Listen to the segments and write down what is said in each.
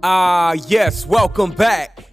Ah, yes, welcome back.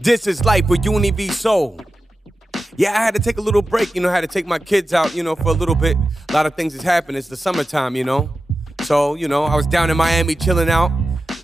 This is Life with Uni V Soul. Yeah, I had to take a little break, you know, I had to take my kids out, you know, for a little bit. A lot of things has happened. It's the summertime, you know. So, you know, I was down in Miami chilling out.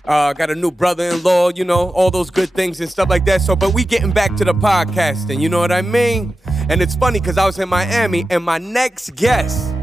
Uh, got a new brother-in-law, you know, all those good things and stuff like that. So, but we getting back to the podcasting, you know what I mean? And it's funny because I was in Miami and my next guest,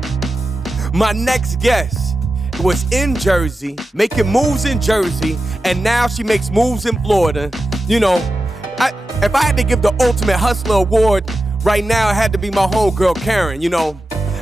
my next guest was in Jersey, making moves in Jersey, and now she makes moves in Florida. You know, I, if I had to give the ultimate hustler award right now, it had to be my homegirl Karen. You know,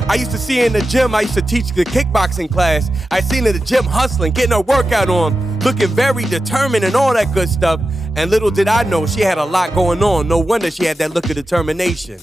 I used to see her in the gym. I used to teach the kickboxing class. I seen her in the gym hustling, getting her workout on, looking very determined and all that good stuff. And little did I know she had a lot going on. No wonder she had that look of determination.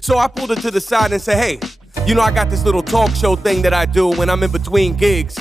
So I pulled her to the side and said, "Hey, you know I got this little talk show thing that I do when I'm in between gigs.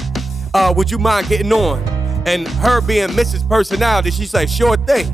Uh, would you mind getting on?" And her being Mrs. Personality, she's like, "Sure thing."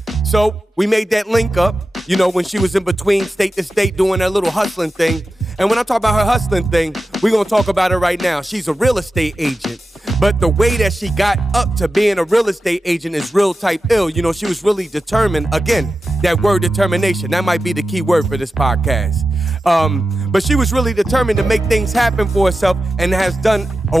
So we made that link up, you know, when she was in between state to state doing that little hustling thing. And when I talk about her hustling thing, we're gonna talk about it right now. She's a real estate agent. But the way that she got up to being a real estate agent is real type ill. You know, she was really determined. Again, that word determination, that might be the key word for this podcast. Um, but she was really determined to make things happen for herself and has done a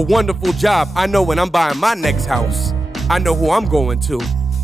wonderful job. I know when I'm buying my next house, I know who I'm going to.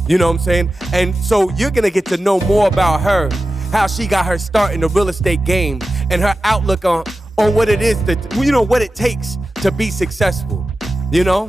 You know what I'm saying? And so you're gonna get to know more about her, how she got her start in the real estate game, and her outlook on on what it is that you know what it takes to be successful. You know?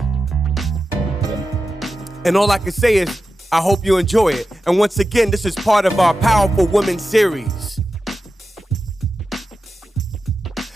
And all I can say is I hope you enjoy it. And once again, this is part of our Powerful Women series.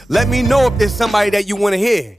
Let me know if there's somebody that you want to hear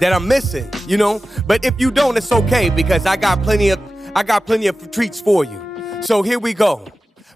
that I'm missing, you know? But if you don't, it's okay because I got plenty of I got plenty of treats for you. So here we go.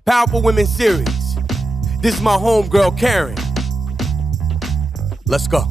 Powerful Women series. This is my homegirl Karen. Let's go.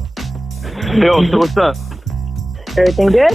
Yo, so what's up? Everything good?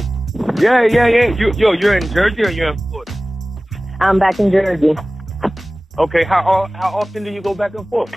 Yeah, yeah, yeah. You, yo, you're in Jersey or you're in Florida? I'm back in Jersey. Okay, how how often do you go back and forth?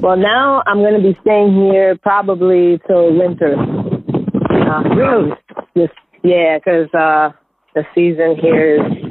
Well, now I'm going to be staying here probably till winter. Uh, Really? just yeah, 'cause uh, the season here is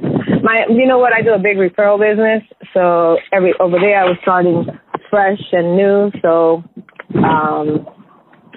my. You know what? I do a big referral business, so every over there I was starting fresh and new. So um,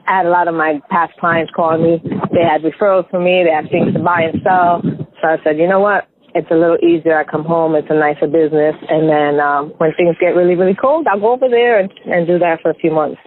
I had a lot of my past clients calling me. They had referrals for me. They had things to buy and sell. So I said, you know what? It's a little easier. I come home. It's a nicer business. And then um, when things get really, really cold, I'll go over there and, and do that for a few months.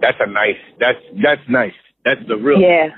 That's a nice. That's that's nice. That's the real. Yeah.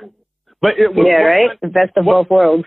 But it, what, Yeah, right? kind- The best of what- both worlds.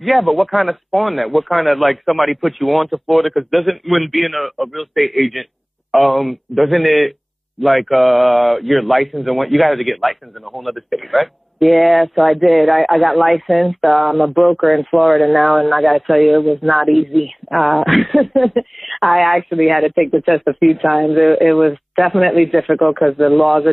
Yeah, but what kind of spawned that? What kind of like somebody put you on to Florida? Because doesn't when being a, a real estate agent, um, doesn't it like uh your license and what you got to get licensed in a whole other state, right? Yeah, so I did. I, I got licensed. Uh, I'm a broker in Florida now, and I got to tell you, it was not easy. Uh, I actually had to take the test a few times. It, it was definitely difficult because the laws are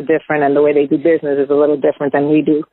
different and the way they do business is a little different than we do.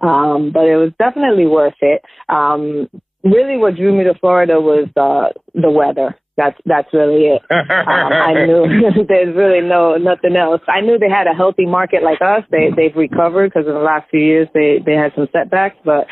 Um, but it was definitely worth it. Um, really, what drew me to Florida was uh, the weather. That's that's really it. Um, I knew there's really no nothing else. I knew they had a healthy market like us. They they've recovered because in the last few years they they had some setbacks, but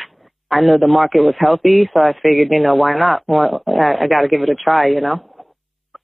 I knew the market was healthy, so I figured, you know, why not? Well, I, I got to give it a try, you know.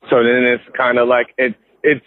So then it's kind of like it's it's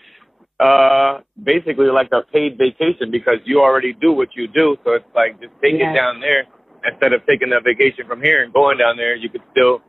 uh basically like a paid vacation because you already do what you do. So it's like just take Yeah. it down there instead of taking a vacation from here and going down there. You could still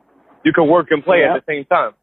you could work and play Yeah. at the same time.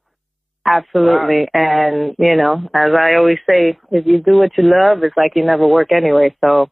Absolutely, and you know, as I always say, if you do what you love, it's like you never work anyway. So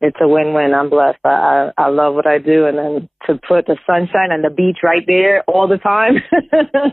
it's a win-win. I'm blessed. I I, I love what I do, and then to put the sunshine and the beach right there all the time.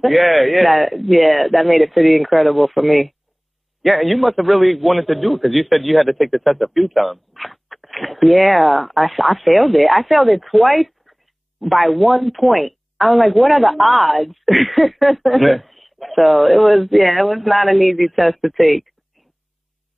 Yeah, yeah, that yeah, that made it pretty incredible for me. Yeah. And you must have really wanted to do it because you said you had to take the test a few times. Yeah, I I failed it. I failed it twice by one point. I'm like, what are the odds? Yeah. so it was yeah, it was not an easy test to take.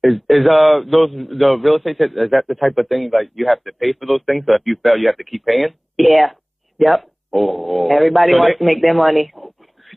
Is is uh those the real estate test, is that the type of thing like you have to pay for those things? So if you fail, you have to keep paying. Yeah. Yep. Oh, Everybody So wants they- to make their money.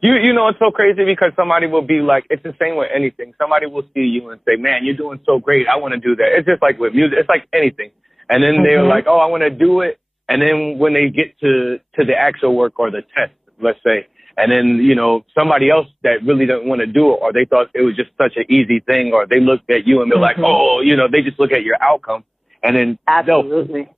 You you know it's so crazy because somebody will be like it's the same with anything. Somebody will see you and say, "Man, you're doing so great. I want to do that." It's just like with music. It's like anything. And then they're Mhm. like, "Oh, I want to do it." And then when they get to to the actual work or the test, let's say, and then you know somebody else that really doesn't want to do it, or they thought it was just such an easy thing, or they looked at you and they're mm-hmm. like, oh, you know, they just look at your outcome, and then absolutely,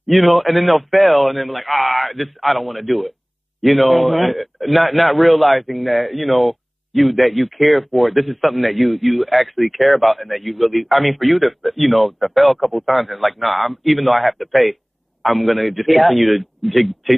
you know, and then they'll fail, and then like, ah, this I don't want to do it, you know, mm-hmm. not not realizing that you know you that you care for This is something that you you actually care about, and that you really. I mean, for you to you know to fail a couple of times and like, nah, I'm even though I have to pay, I'm gonna just yeah. continue to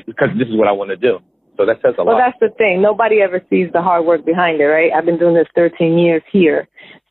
because this is what I want to do. So that says a well, lot. Well, that's the thing. Nobody ever sees the hard work behind it, right? I've been doing this 13 years here,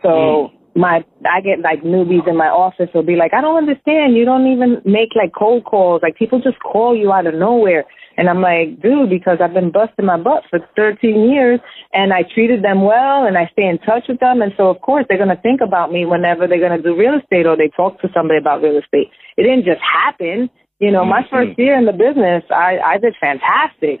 so. Mm. My, I get like newbies in my office will be like, I don't understand. You don't even make like cold calls. Like people just call you out of nowhere. And I'm like, dude, because I've been busting my butt for 13 years and I treated them well and I stay in touch with them. And so, of course, they're going to think about me whenever they're going to do real estate or they talk to somebody about real estate. It didn't just happen. You know, my first mm-hmm. year in the business, I, I did fantastic.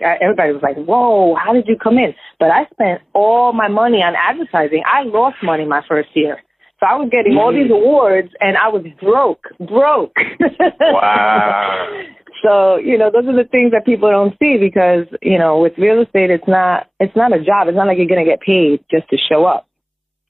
I, everybody was like, whoa, how did you come in? But I spent all my money on advertising. I lost money my first year. So I was getting all these mm-hmm. awards and I was broke, broke. Wow. So, you know, those are the things that people don't see because, you know, with real estate, it's not, it's not a job. It's not like you're going to get paid just to show up.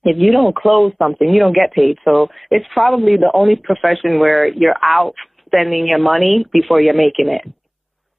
If you don't close something, you don't get paid. So it's probably the only profession where you're out spending your money before you're making it.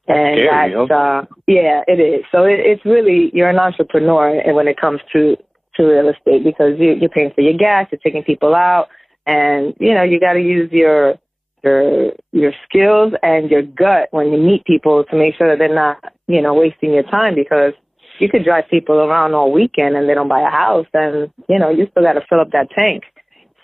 And Scary, that's, uh, yeah, it is. So it, it's really, you're an entrepreneur and when it comes to, to real estate because you, you're paying for your gas, you're taking people out, and, you know, you got to use your, your your skills and your gut when you meet people to make sure that they're not you know wasting your time because you could drive people around all weekend and they don't buy a house and you know you still got to fill up that tank.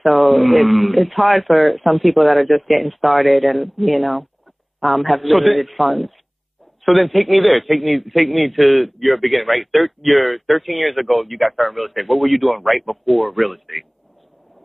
So mm. it's it's hard for some people that are just getting started and you know um have limited so then, funds. So then take me there. Take me take me to your beginning right? Thir- you're 13 years ago you got started in real estate. What were you doing right before real estate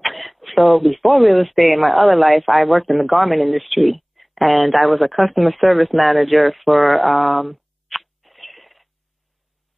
so before real estate in my other life, I worked in the garment industry and I was a customer service manager for um,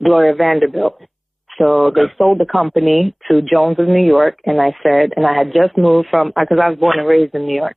Gloria Vanderbilt. So they sold the company to Jones of New York, and I said, and I had just moved from because I was born and raised in New York.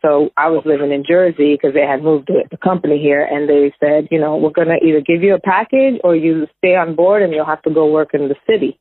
So I was living in Jersey because they had moved the company here, and they said, you know, we're gonna either give you a package or you stay on board, and you'll have to go work in the city.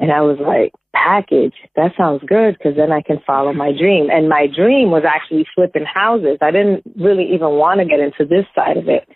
And I was like, package, that sounds good because then I can follow my dream. And my dream was actually flipping houses. I didn't really even want to get into this side of it.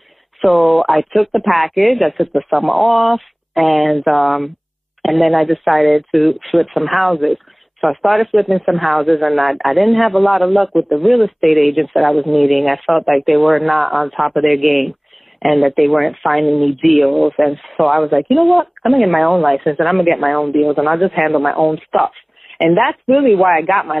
So I took the package, I took the summer off and, um, and then I decided to flip some houses. So I started flipping some houses and I, I didn't have a lot of luck with the real estate agents that I was meeting. I felt like they were not on top of their game and that they weren't finding me deals. And so I was like, you know what? I'm gonna get my own license and I'm gonna get my own deals and I'll just handle my own stuff. And that's really why I got my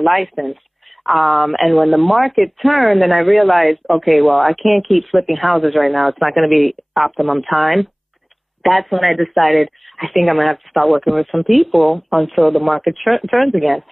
license. Um, and when the market turned and I realized, okay, well, I can't keep flipping houses right now. It's not going to be optimum time. That's when I decided I think I'm going to have to start working with some people until the market tr- turns again.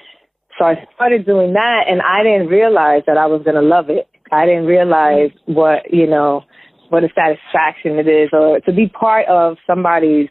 So I started doing that and I didn't realize that I was going to love it. I didn't realize what, you know, what a satisfaction it is or to be part of somebody's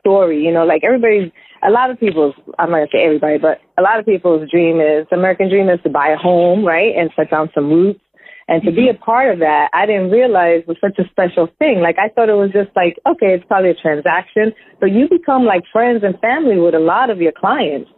story. You know, like everybody's, a lot of people's, I'm not going to say everybody, but a lot of people's dream is, American dream is to buy a home, right? And set down some roots. And to be a part of that, I didn't realize was such a special thing. Like I thought it was just like, okay, it's probably a transaction, but you become like friends and family with a lot of your clients.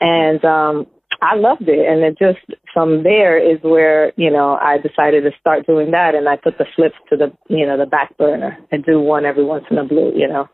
And um I loved it. And it just from there is where, you know, I decided to start doing that and I put the flips to the, you know, the back burner and do one every once in a blue, you know.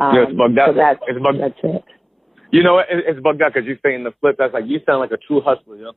Um, yeah, it's bugged out. So that's, it's bugged, that's it. You know, it, it's bugged out because you're saying the flip. That's like you sound like a true hustler. You know,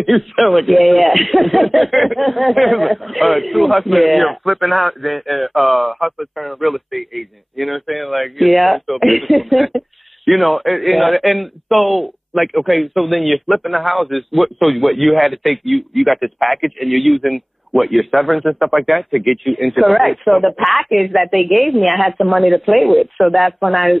you sound like yeah, yeah. a true hustler. Yeah. You're flipping out, then uh, uh, hustler turned real estate agent. You know what I'm saying? Like yeah. So you know, and, you know, and so like okay, so then you're flipping the houses. What, so what you had to take you you got this package and you're using what your severance and stuff like that to get you into correct. The so the package that they gave me, I had some money to play with. So that's when I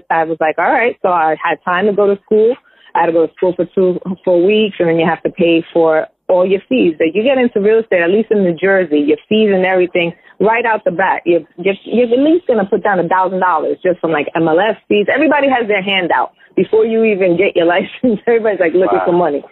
I was like, all right. So I had time to go to school. I had to go to school for two four weeks, and then you have to pay for all your fees. That you get into real estate, at least in New Jersey, your fees and everything right out the bat. You're you're, you're at least gonna put down a thousand dollars just from like MLS fees. Everybody has their hand out before you even get your license, everybody's like looking wow. for money.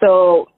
So,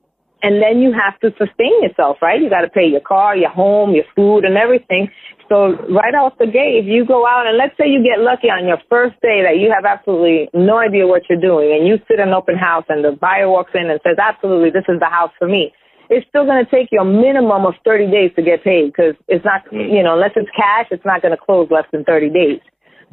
and then you have to sustain yourself, right? You got to pay your car, your home, your food, and everything. So right off the gate, if you go out and let's say you get lucky on your first day that you have absolutely no idea what you're doing and you sit in an open house and the buyer walks in and says, absolutely, this is the house for me. It's still going to take you a minimum of 30 days to get paid because it's not, mm. you know, unless it's cash, it's not going to close less than 30 days.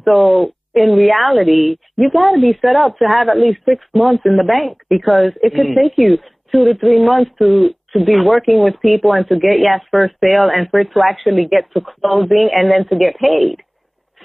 So in reality, you've got to be set up to have at least six months in the bank because it could mm. take you two to three months to to be working with people and to get yes first sale and for it to actually get to closing and then to get paid.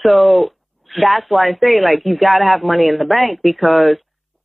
So that's why I say like you got to have money in the bank because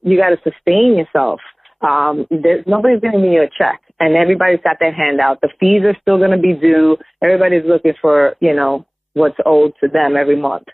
you got to sustain yourself. Um, there's nobody's going to give you a check, and everybody's got their hand out. The fees are still going to be due. Everybody's looking for you know what's owed to them every month.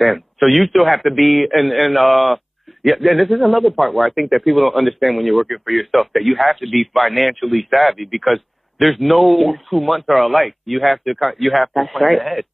Okay. So you still have to be and and uh yeah, and this is another part where I think that people don't understand when you're working for yourself that you have to be financially savvy because there's no two months are alike. You have to you have to That's plan right. ahead.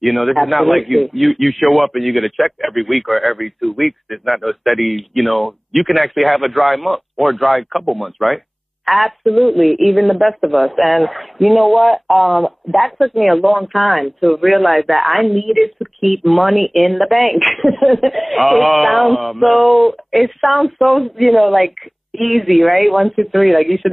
You know, this Absolutely. is not like you, you you show up and you get a check every week or every two weeks. There's not no steady. You know, you can actually have a dry month or a dry couple months, right? Absolutely, even the best of us. And you know what? Um, that took me a long time to realize that I needed to keep money in the bank. it oh, sounds so. It sounds so. You know, like easy, right? One, two, three. Like you should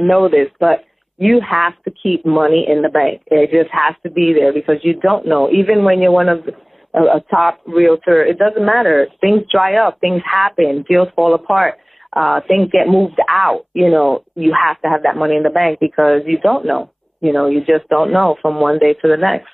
know this, but you have to keep money in the bank. It just has to be there because you don't know. Even when you're one of the, a, a top realtor, it doesn't matter. Things dry up, things happen, deals fall apart uh, things get moved out, you know, you have to have that money in the bank because you don't know. You know, you just don't know from one day to the next.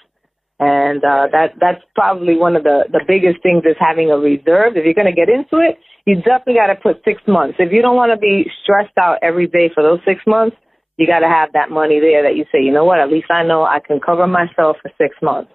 And uh, that that's probably one of the the biggest things is having a reserve. If you're going to get into it, you definitely got to put six months. If you don't want to be stressed out every day for those six months, you got to have that money there that you say, you know what, at least I know I can cover myself for six months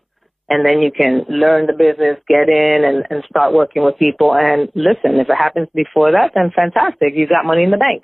and then you can learn the business, get in and, and start working with people. And listen, if it happens before that, then fantastic. You got money in the bank.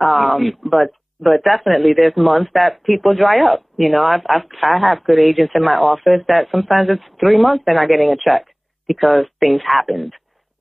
Um, mm-hmm. but, but definitely there's months that people dry up. You know, I've, I've, I have good agents in my office that sometimes it's three months they're not getting a check because things happened,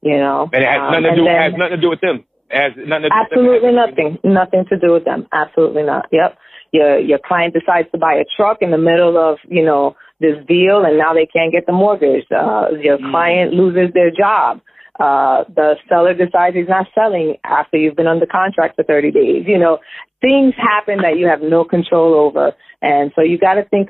you know. And it has um, nothing to do, then, has nothing to do with them. It has nothing to do absolutely nothing. Nothing to do with them. Absolutely not. Yep. Your, your client decides to buy a truck in the middle of, you know, this deal and now they can't get the mortgage. Uh, your mm. client loses their job. Uh, the seller decides he's not selling after you've been under contract for 30 days. You know, things happen that you have no control over. And so you got to think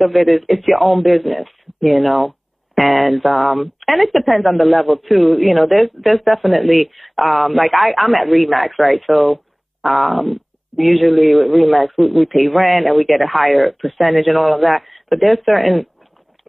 of it as it's your own business, you know. And um and it depends on the level too. You know, there's there's definitely um like I I'm at Remax, right? So um usually with Remax we, we pay rent and we get a higher percentage and all of that. But there's certain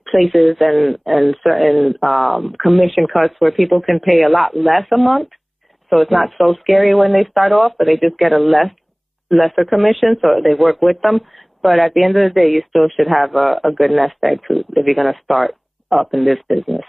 places and and certain um, commission cuts where people can pay a lot less a month. So it's not so scary when they start off, but they just get a less lesser commission, so they work with them. But at the end of the day, you still should have a, a good nest egg to if you're going to start up in this business.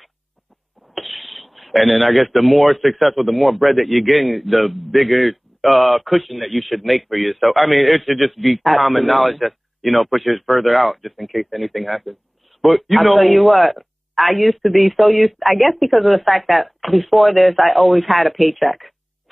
And then I guess the more successful, the more bread that you're getting, the bigger uh, cushion that you should make for yourself. So I mean, it should just be Absolutely. common knowledge that you know pushes further out just in case anything happens. But you I'll know, tell you what, I used to be so used. I guess because of the fact that before this, I always had a paycheck,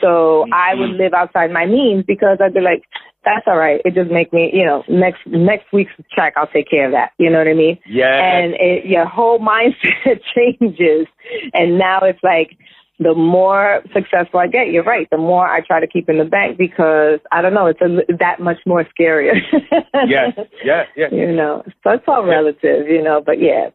so mm-hmm. I would live outside my means because I'd be like, that's all right. It just make me, you know, next next week's check, I'll take care of that. You know what I mean? Yeah. And it, your whole mindset changes, and now it's like the more successful I get, you're right, the more I try to keep in the bank because I don't know, it's a, that much more scarier. yes, yes, yes. You know, so it's all relative, you know, but yeah,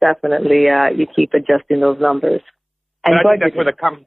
definitely, uh, you keep adjusting those numbers. And but I think that's where the com-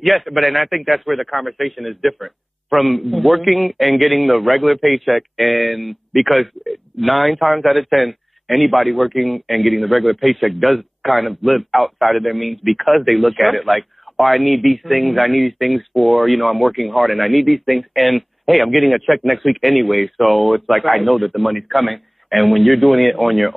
yes, but and I think that's where the conversation is different from mm-hmm. working and getting the regular paycheck, and because nine times out of ten, anybody working and getting the regular paycheck does kind of live outside of their means because they look sure. at it like oh, I need these things. Mm-hmm. I need these things for, you know, I'm working hard and I need these things. And hey, I'm getting a check next week anyway. So it's like, right. I know that the money's coming. And when you're doing it on your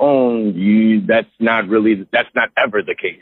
own, you, that's not really, that's not ever the case.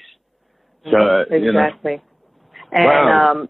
So, exactly. You know. And, wow. um,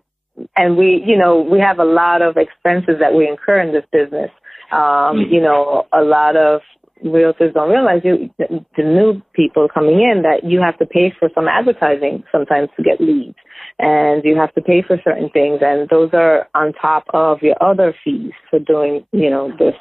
and we, you know, we have a lot of expenses that we incur in this business. Um, mm-hmm. you know, a lot of realtors don't realize you, the new people coming in that you have to pay for some advertising sometimes to get leads and you have to pay for certain things and those are on top of your other fees for doing, you know, this.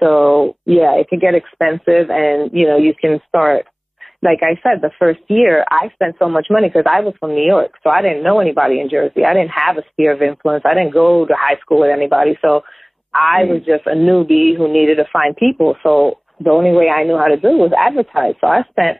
So yeah, it can get expensive and, you know, you can start like I said, the first year I spent so much money because I was from New York, so I didn't know anybody in Jersey. I didn't have a sphere of influence. I didn't go to high school with anybody, so I hmm. was just a newbie who needed to find people. So the only way I knew how to do was advertise. So I spent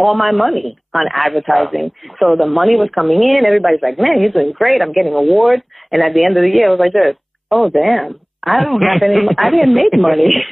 all my money on advertising. So the money was coming in. Everybody's like, man, you're doing great. I'm getting awards. And at the end of the year, I was like this, oh, damn. I don't have any, I didn't make money.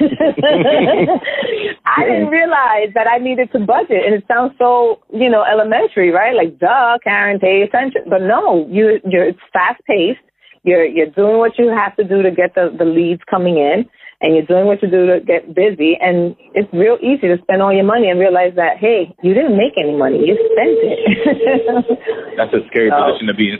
I didn't realize that I needed to budget. And it sounds so, you know, elementary, right? Like, duh, Karen, pay attention. But no, you, you're, it's fast paced. You're, you're doing what you have to do to get the, the leads coming in and you're doing what you do to get busy. And it's real easy to spend all your money and realize that, hey, you didn't make any money. You spent it. That's a scary so, position to be in.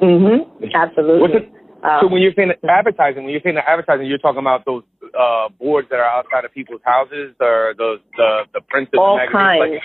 Mm-hmm. Absolutely. Um, so when you're saying advertising, when you're saying advertising, you're talking about those uh, boards that are outside of people's houses or those the the printed all kinds. Like,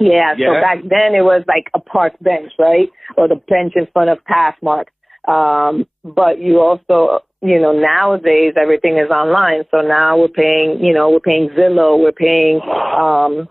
yeah, yeah, so back then it was like a park bench, right? Or the bench in front of Pathmark. Um, but you also you know, nowadays everything is online. So now we're paying, you know, we're paying Zillow, we're paying um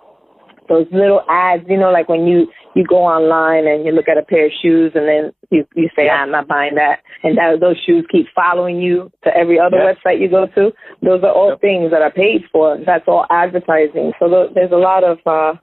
those little ads, you know, like when you you go online and you look at a pair of shoes and then you you say yeah. I'm not buying that, and that those shoes keep following you to every other yeah. website you go to. Those are all yep. things that are paid for. That's all advertising. So th- there's a lot of uh,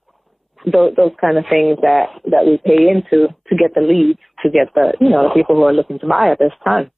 those, those kind of things that that we pay into to get the leads, to get the you know the people who are looking to buy at this time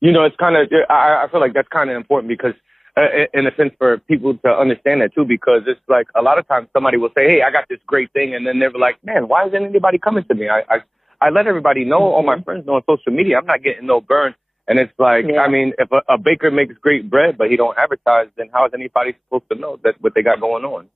you know, it's kind of, I, I feel like that's kind of important because, uh, in a sense, for people to understand that too, because it's like a lot of times somebody will say, Hey, I got this great thing. And then they're like, man, why isn't anybody coming to me? I, I, I let everybody know, all my mm-hmm. friends know on social media, I'm not getting no burn. And it's like, yeah. I mean, if a, a baker makes great bread, but he don't advertise, then how is anybody supposed to know that what they got going on?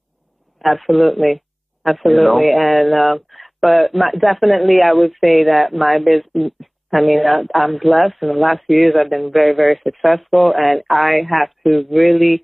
Absolutely. Absolutely. You know? And, um, but my, definitely I would say that my business, I mean, I, I'm blessed. In the last few years, I've been very, very successful, and I have to really,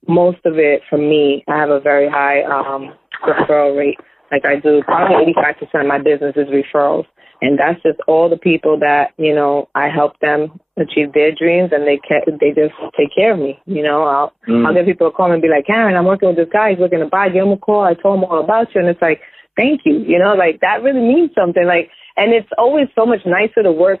most of it for me, I have a very high um, referral rate. Like I do, probably 85% of my business is referrals, and that's just all the people that you know I help them achieve their dreams, and they ca- they just take care of me. You know, I'll mm. I'll get people a call and be like, Karen, I'm working with this guy. He's looking to buy. Give him a call. I told him all about you, and it's like, thank you. You know, like that really means something. Like and it's always so much nicer to work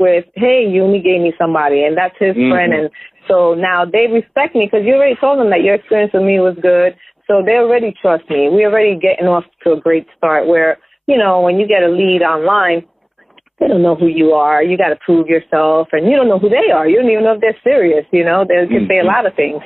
with, hey, Yumi gave me somebody, and that's his mm-hmm. friend. And so now they respect me because you already told them that your experience with me was good. So they already trust me. We're already getting off to a great start where, you know, when you get a lead online, they don't know who you are. You got to prove yourself, and you don't know who they are. You don't even know if they're serious. You know, they can mm-hmm. say a mm-hmm. lot of things.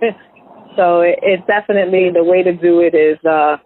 so it, it's definitely the way to do it is, uh,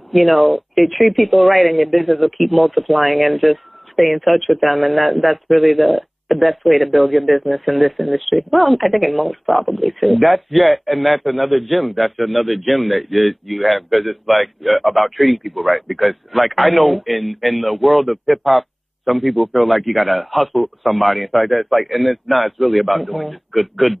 you know, they treat people right, and your business will keep multiplying, and just stay in touch with them, and that that's really the the best way to build your business in this industry. Well, I think in most probably too. That's yeah, and that's another gym. That's another gym that you, you have because it's like uh, about treating people right. Because like mm-hmm. I know mm-hmm. in in the world of hip hop, some people feel like you gotta hustle somebody and stuff like that. It's like, and it's not. It's really about mm-hmm. doing just good good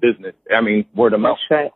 business. I mean, word of mouth. That's right.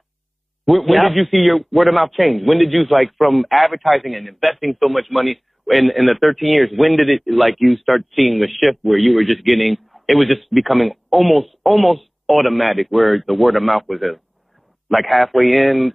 When, when yep. did you see your word of mouth change? When did you like from advertising and investing so much money in in the 13 years, when did it like you start seeing the shift where you were just getting it was just becoming almost almost automatic where the word of mouth was a, like halfway in?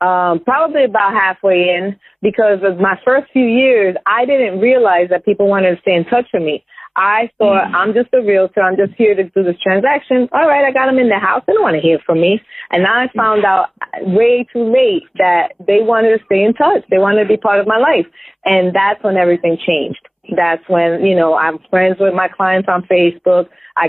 Um, probably about halfway in because of my first few years, I didn't realize that people wanted to stay in touch with me. I thought mm. I'm just a realtor. I'm just here to do this transaction. All right, I got them in the house. They don't want to hear from me. And now I found out way too late that they wanted to stay in touch. They wanted to be part of my life. And that's when everything changed. That's when, you know, I'm friends with my clients on Facebook. I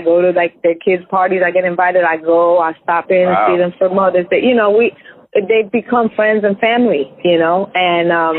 go to like their kids' parties. I get invited. I go. I stop in wow. and see them for Mother's Day. You know, we, they become friends and family, you know, and, um,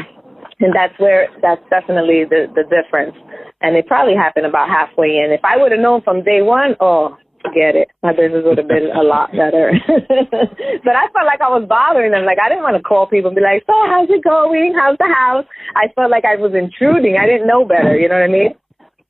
and that's where, that's definitely the, the difference and it probably happened about halfway in. If I would have known from day one, oh, forget it. My business would have been a lot better. but I felt like I was bothering them. Like I didn't want to call people and be like, "So how's it going? How's the house?" I felt like I was intruding. I didn't know better. You know what I mean?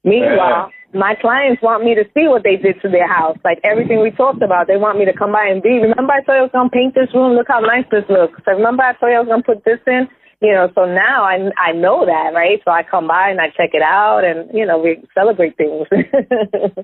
Meanwhile, my clients want me to see what they did to their house. Like everything we talked about, they want me to come by and be. Remember, I told you I was gonna paint this room. Look how nice this looks. So remember, I told you I was gonna put this in you know, so now I I know that, right? So I come by and I check it out, and you know, we celebrate things. Do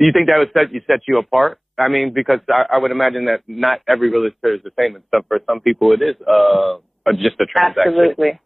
you think that would set you set you apart? I mean, because I, I would imagine that not every realtor is the same, and stuff. For some people, it is uh, just a transaction. Absolutely,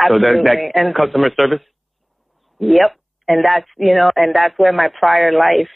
Absolutely. So that, that and customer service. Yep, and that's you know, and that's where my prior life,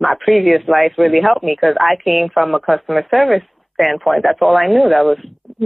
my previous life, really helped me because I came from a customer service standpoint. That's all I knew. That was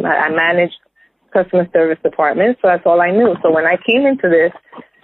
I managed customer service department, so that's all I knew. So when I came into this,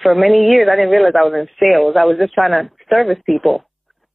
for many years, I didn't realize I was in sales. I was just trying to service people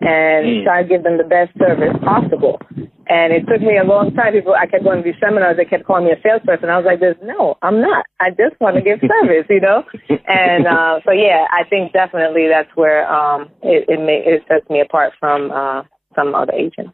and mm. try to give them the best service possible. And it took me a long time. People, I kept going to these seminars. They kept calling me a salesperson. I was like, "No, I'm not. I just want to give service," you know. And uh, so, yeah, I think definitely that's where um, it it, may, it sets me apart from uh, some other agents.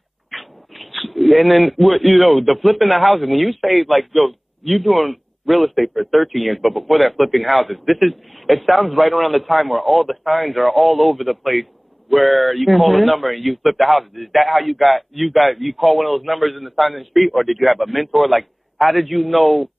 And then, you know, the flipping the houses. When you say like, yo, you doing real estate for 13 years, but before that, flipping houses. This is. It sounds right around the time where all the signs are all over the place where you mm-hmm. call a mm-hmm. number and you flip the houses. Is that how you got you got you call one of those numbers in the sign in the street, or did you have a mentor? Like, how did you know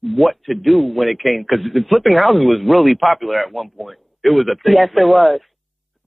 what to do when it came? Because flipping houses was really popular at one point. It was a thing. Yes, it was.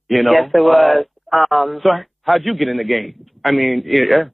You know. Yes, it was. Uh, um, so how'd you get in the game? I mean, yeah,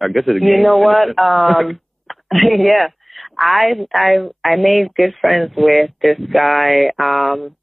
I guess it's a game. You know what? um, yeah, I I I made good friends with this guy um,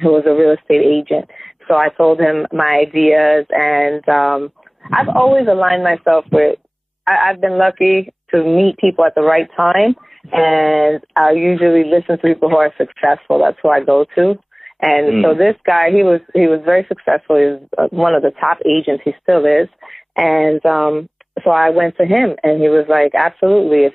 who was a real estate agent so I told him my ideas, and um, I've always aligned myself with. I, I've been lucky to meet people at the right time, and I usually listen to people who are successful. That's who I go to. And mm. so this guy, he was he was very successful. He was uh, one of the top agents. He still is. And um, so I went to him, and he was like, "Absolutely. If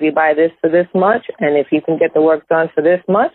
you buy this for this much, and if you can get the work done for this much,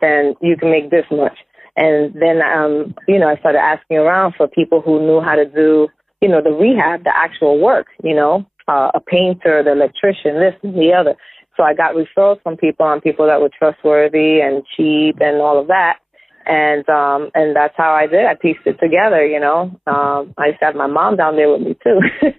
then you can make this much." And then, um, you know, I started asking around for people who knew how to do, you know, the rehab, the actual work, you know, uh, a painter, the electrician, this and the other. So I got referrals from people on people that were trustworthy and cheap and all of that. And um and that's how I did. I pieced it together, you know. Um I used to have my mom down there with me too.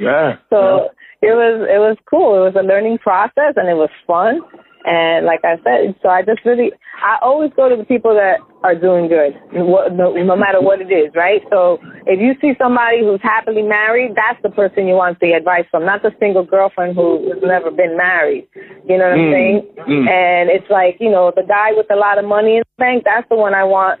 yeah. So yeah. it was it was cool. It was a learning process and it was fun. And like I said, so I just really, I always go to the people that are doing good, no, no matter what it is, right? So if you see somebody who's happily married, that's the person you want the advice from, not the single girlfriend who has never been married. You know what I'm mm, saying? Mm. And it's like, you know, the guy with a lot of money in the bank, that's the one I want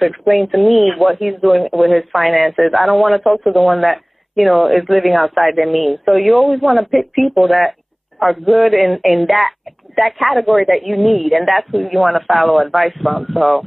to explain to me what he's doing with his finances. I don't want to talk to the one that, you know, is living outside their means. So you always want to pick people that are good in in that that category that you need, and that's who you want to follow advice from. So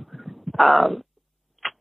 um,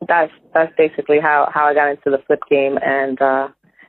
that's that's basically how how I got into the flip game, and uh,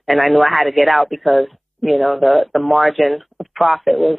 and I knew I had to get out because you know the the margin of profit was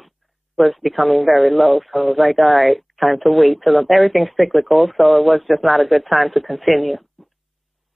was becoming very low. So I was like, all right, time to wait till everything's cyclical. So it was just not a good time to continue.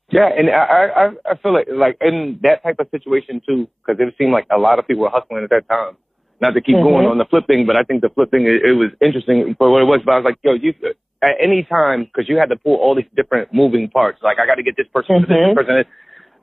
Yeah, and I I I feel like like in that type of situation too, because it seemed like a lot of people were hustling at that time not to keep mm-hmm. going on the flipping, but I think the flipping it, it was interesting for what it was. But I was like, yo, you at any time because you had to pull all these different moving parts. Like I got to get this person, mm-hmm. this person.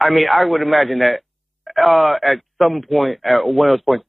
I mean, I would imagine that uh, at some point, at one of those points,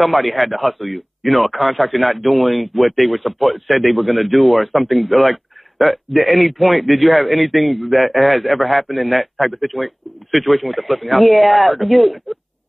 somebody had to hustle you. You know, a contractor not doing what they were support said they were going to do, or something like. Uh, at any point, did you have anything that has ever happened in that type of situation situation with the flipping house? Yeah, you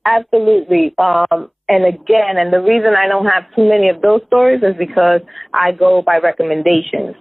absolutely. Um, and again, and the reason I don't have too many of those stories is because I go by recommendations.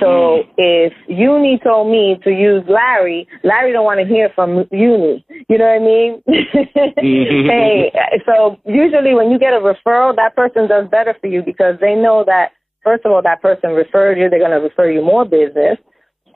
So mm. if Uni told me to use Larry, Larry don't want to hear from Uni. You know what I mean? mm-hmm. hey, so usually when you get a referral, that person does better for you because they know that first of all that person referred you, they're going to refer you more business.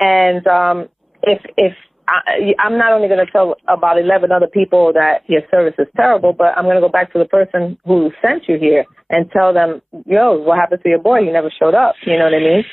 And um, if if I, I'm not only going to tell about 11 other people that your service is terrible, but I'm going to go back to the person who sent you here and tell them, yo, what happened to your boy? He never showed up. You know what I mean?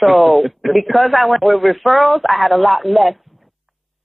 So because I went with referrals, I had a lot less,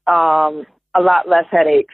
um, a lot less headaches.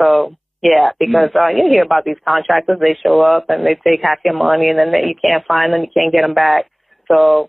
So yeah, because uh, you hear about these contractors, they show up and they take half your money and then they, you can't find them, you can't get them back. So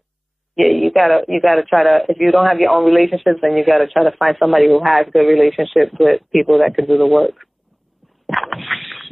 yeah, you gotta you gotta try to if you don't have your own relationships, then you gotta try to find somebody who has good relationships with people that can do the work.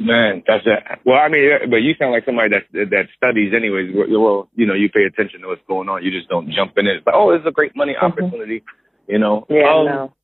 Man, that's it. Well, I mean, but you sound like somebody that that studies, anyways. Well, you know, you pay attention to what's going on. You just don't jump in it. It's like, oh, this is a great money mm-hmm. opportunity. You know. Yeah. Um, no.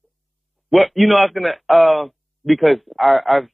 Well, you know, I was gonna uh because I, I've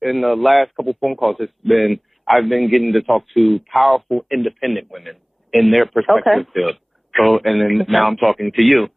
in the last couple phone calls, it's been I've been getting to talk to powerful, independent women in their perspective okay. field So, and then now I'm talking to you.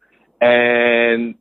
And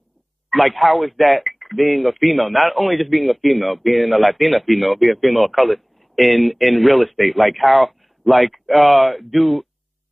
like, how is that being a female? Not only just being a female, being a Latina female, being a female of color in, in real estate. Like how, like, uh, do,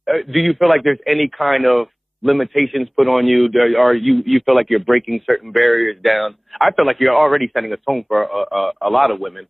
uh, do you feel like there's any kind of limitations put on you, or you you feel like you're breaking certain barriers down? I feel like you're already setting a tone for a, a, a lot of women.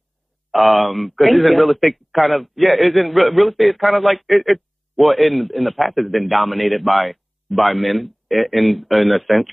Um, because isn't you. real estate kind of yeah? Isn't real estate is kind of like it, it? Well, in in the past, it's been dominated by by men in in a sense.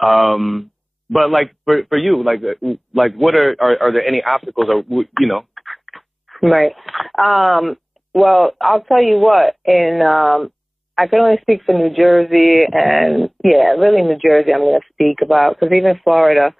Um, but like for for you, like like what are are, are there any obstacles or you know? Right. Um, well, I'll tell you what. In um, I can only speak for New Jersey, and yeah, really New Jersey. I'm going to speak about because even Florida,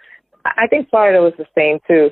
I think Florida was the same too.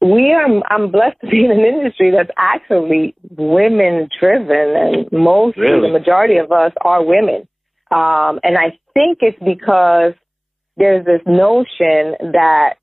We are. I'm blessed to be in an industry that's actually women driven, and most, really? the majority of us are women. Um, and I think it's because there's this notion that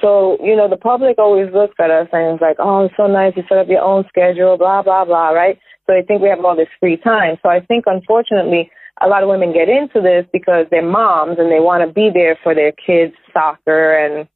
so, you know, the public always looks at us and it's like, oh, it's so nice. You set up your own schedule, blah, blah, blah, right? So they think we have all this free time. So I think, unfortunately, a lot of women get into this because they're moms and they want to be there for their kids' soccer and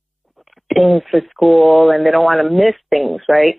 things for school and they don't want to miss things, right?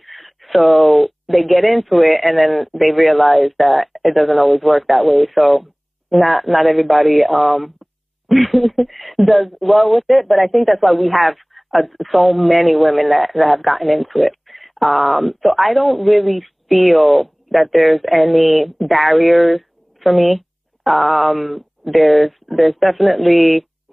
So they get into it and then they realize that it doesn't always work that way. So not not everybody um does well with it, but I think that's why we have uh, so many women that, that have gotten into it. Um, so I don't really feel that there's any barriers for me. Um, there's there's definitely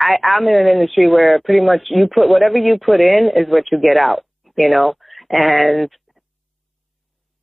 I, I'm in an industry where pretty much you put whatever you put in is what you get out, you know, and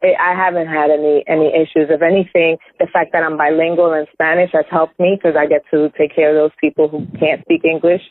it, I haven't had any any issues. If anything, the fact that I'm bilingual in Spanish has helped me because I get to take care of those people who can't speak English.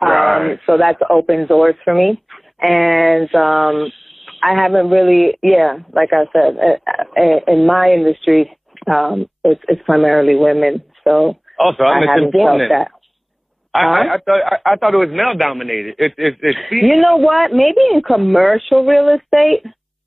Um, right. So that's opened doors for me, and um, I haven't really, yeah, like I said, uh, uh, in my industry, um, it's, it's primarily women. So also, I, I haven't felt that. I. I, I thought I, I, thought it was male dominated. It's it's it's. You know what? Maybe in commercial real estate.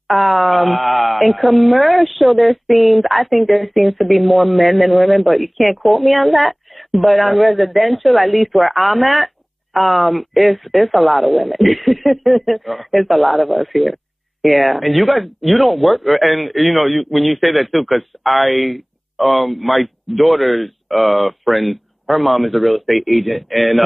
Um, uh, in commercial, there seems I think there seems to be more men than women, but you can't quote me on that. But on residential, at least where I'm at, um, it's it's a lot of women. it's a lot of us here. Yeah. And you guys, you don't work, and you know, you when you say that too, because I, um, my daughter's uh friend, her mom is a real estate agent, and um,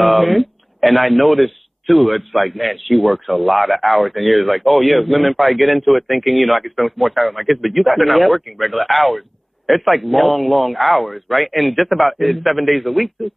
mm-hmm. and I noticed too, it's like, man, she works a lot of hours, and you're like, oh yeah, mm-hmm. women probably get into it thinking, you know, I can spend more time with my kids, but you guys are not yep. working regular hours. It's like long, yep. long hours, right? And just about mm-hmm. seven days a week too.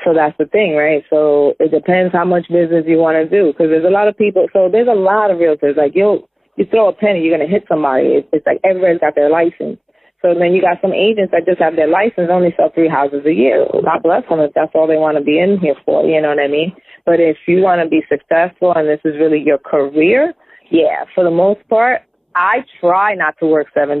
So that's the thing, right? So it depends how much business you want to do because there's a lot of people. So there's a lot of realtors. Like you, you throw a penny, you're gonna hit somebody. It's, it's like everybody's got their license. So then you got some agents that just have their license, only sell three houses a year. God bless them if that's all they want to be in here for. You know what I mean? But if you want to be successful and this is really your career, yeah, for the most part, I try not to work seven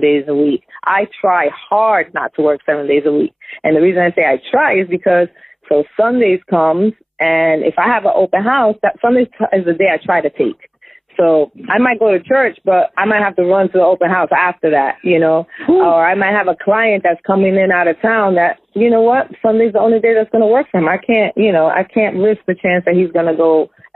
days a week. I try hard not to work seven days a week. And the reason I say I try is because so Sundays comes, and if I have an open house, that Sunday is the day I try to take. So I might go to church, but I might have to run to the open house after that, you know. Ooh. Or I might have a client that's coming in out of town that, you know what, Sunday's the only day that's going to work for him. I can't, you know, I can't risk the chance that he's going to go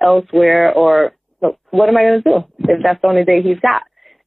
elsewhere or what am I going to do if that's the only day he's got?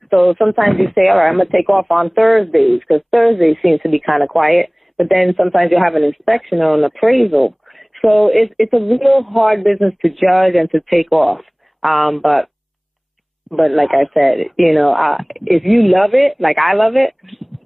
So sometimes you say, all right, I'm going to take off on Thursdays because Thursday seems to be kind of quiet but then sometimes you'll have an inspection or an appraisal. So it's it's a real hard business to judge and to take off. Um, but but like I said, you know, uh, if you love it, like I love it,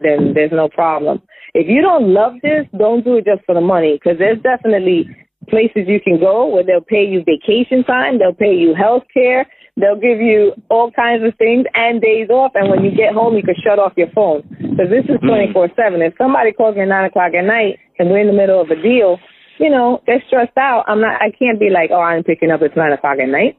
then there's no problem. If you don't love this, don't do it just for the money, because there's definitely places you can go where they'll pay you vacation time, they'll pay you health care, They'll give you all kinds of things and days off. And when you get home, you can shut off your phone because this is mm. 24 7. If somebody calls me at 9 o'clock at night and we're in the middle of a deal, you know, they're stressed out. I'm not, I can't be like, oh, I'm picking up at 9 o'clock at night.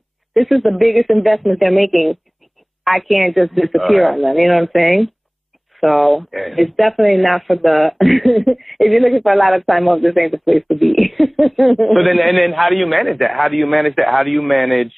This is the biggest investment they're making. I can't just disappear right. on them. You know what I'm saying? So it's definitely not for the. if you're looking for a lot of time off, this ain't the place to be. so then, and then, how do you manage that? How do you manage that? How do you manage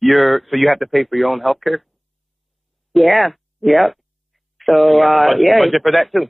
you're so you have to pay for your own health care? Yeah. Yep. So uh, budget, yeah. Budget for that too.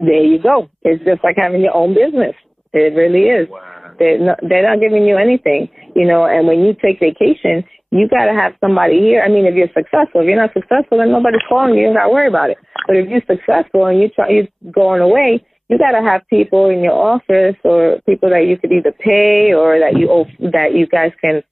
there you go. It's just like having your own business. It really is. Wow. They're not, they're not giving you anything, you know. And when you take vacation, you got to have somebody here. I mean, if you're successful, if you're not successful, then nobody's calling you. You got to worry about it. But if you're successful and you try, you're going away, you got to have people in your office or people that you could either pay or that you that you guys can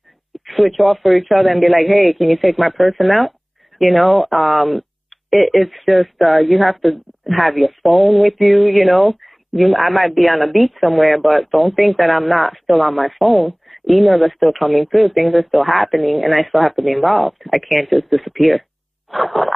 switch off for each other and be like, hey, can you take my person out? You know, um, it, it's just uh, you have to have your phone with you. You know, you I might be on a beach somewhere, but don't think that I'm not still on my phone. Emails are still coming through, things are still happening, and I still have to be involved. I can't just disappear.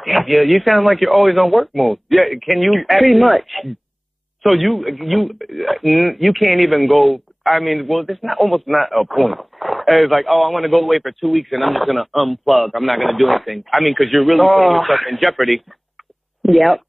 Yeah, you sound like you're always on work mode. Yeah, can you pretty much? So you you you can't even go. I mean, well, it's not almost not a point. It's like, oh, I want to go away for two weeks and I'm just gonna unplug. I'm not gonna do anything. I mean, because you're really putting Oh. yourself in jeopardy. Yep.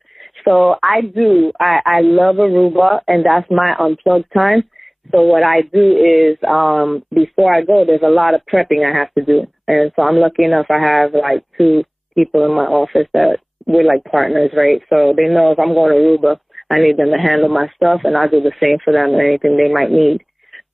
So I do. I, I love Aruba, and that's my unplugged time. So what I do is, um, before I go, there's a lot of prepping I have to do, and so I'm lucky enough. I have like two people in my office that we're like partners, right? So they know if I'm going to Aruba, I need them to handle my stuff, and I do the same for them and anything they might need.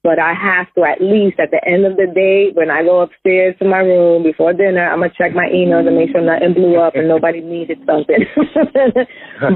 But I have to at least at the end of the day, when I go upstairs to my room before dinner, I'm gonna check my emails and make sure nothing blew up and nobody needed something.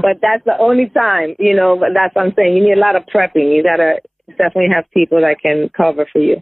but that's the only time, you know. But that's what I'm saying. You need a lot of prepping. You gotta definitely have people that can cover for you.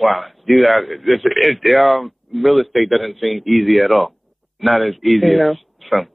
Wow, dude, I, it's, it, um, real estate doesn't seem easy at all. Not as easy No. as some.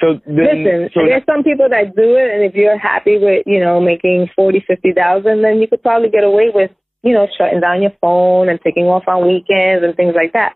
So then, Listen, so there's some people that do it, and if you're happy with, you know, making forty, fifty thousand, then you could probably get away with, you know, shutting down your phone and taking off on weekends and things like that.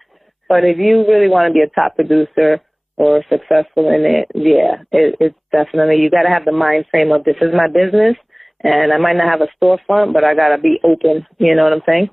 But if you really want to be a top producer or successful in it, yeah, it, it's definitely you got to have the mind frame of this is my business, and I might not have a storefront, but I got to be open. You know what I'm saying?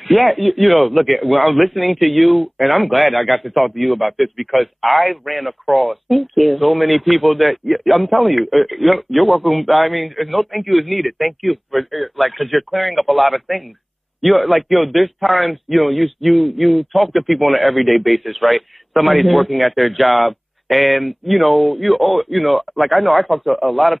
Yeah, you, you know, look, at, when I'm listening to you, and I'm glad I got to talk to you about this because I ran across Thank you. so many people that I'm telling you, uh, you're, you're welcome. I mean, no thank you is needed. Thank you for uh, like because you're clearing up a lot of things. You're like you know, there's times you know you you you talk to people on an everyday basis, right? Somebody's Mhm. working at their job. And you know, you oh, you know, like I know I talk to a lot of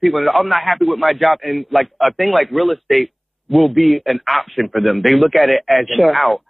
people, and I'm not happy with my job. And like a thing like real estate will be an option for them. They look at it as Sure. an out.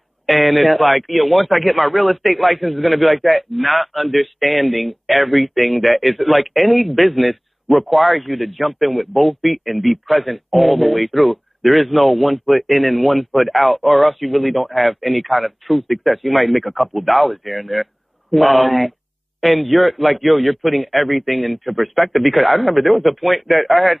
And it's like, you know, once I get my real estate license, it's going to be like that. Not understanding everything that is like any business requires you to jump in with both feet and be present all the Mhm. way through. There is no one foot in and one foot out, or else you really don't have any kind of true success. You might make a couple dollars here and there, Right. And you're like, yo, you're putting everything into perspective. Because I remember there was a point that I had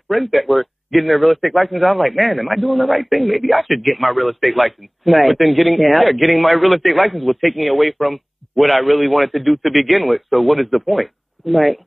friends that were getting their real estate license. I was like, man, am I doing the right thing? Maybe I should get my real estate license. right. But then getting Yeah. yeah. getting my real estate license was taking me away from what I really wanted to do to begin with. So what is the point? Right.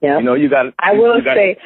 Yeah. You know, you got. I will gotta- say,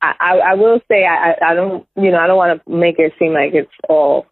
I, I, will say, I, I I don't, you know, I don't want to make it seem like it's all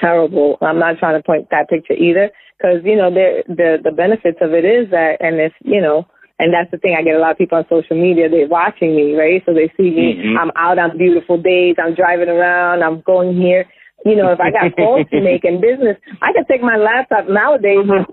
terrible. I'm not trying to point that picture either, because you know, the the benefits of it is that, and it's you know, and that's the thing. I get a lot of people on social media. They're watching me, right? So they see me. Mhm. I'm out on beautiful days. I'm driving around. I'm going here. You know, if I got calls to make in business, I could take my laptop nowadays with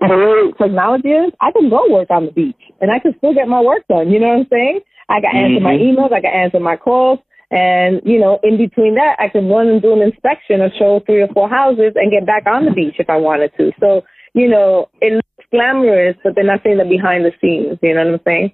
technology is, I can go work on the beach and I can still get my work done. You know what I'm saying? I can answer my Mhm. emails, I can answer my calls, and you know, in between that, I can run and do an inspection or show three or four houses and get back on the beach if I wanted to. So, you know, it looks glamorous, but they're not seeing the behind the scenes. You know what I'm saying?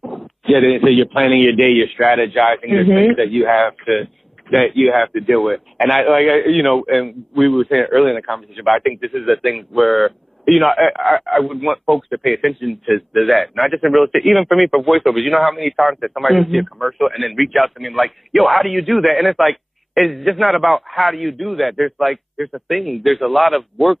Yeah, so you're planning your day, you're strategizing. There's Mhm. things that you have to that you have to deal with. And I like I- you know, and we were saying earlier in the conversation, but I think this is the thing where you know I, I, I would want folks to pay attention to, to that, not just in real estate, even for me for voiceovers. You know how many times that somebody will see a Mhm. commercial and then reach out to me and like, yo, how do you do that? And it's like it's just not about how do you do that. There's like there's a thing. There's a lot of work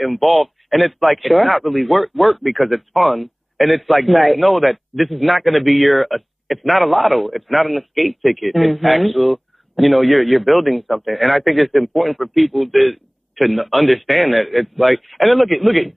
involved, and it's like Sure. it's not really work work because it's fun. And it's like, Right. know that this is not going to be your, uh, it's not a lotto. It's not an escape ticket. It's Mhm. actual, you know, you're, you're building something. And I think it's important for people to, to understand that it's like, and then look at, look at,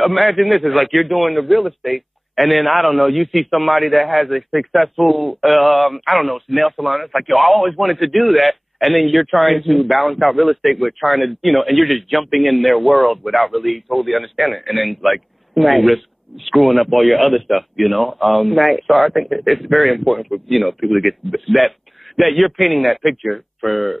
imagine this is like you're doing the real estate and then I don't know, you see somebody that has a successful, um, I don't know, nail salon. It's like, yo, I always wanted to do that. And then you're trying to Mhm. balance out real estate with trying to, you know, and you're just jumping in their world without really totally understanding. it. And then like, Right. you risk screwing up all your other stuff, you know. Um, right. So I think it's very important for you know people to get that that you're painting that picture for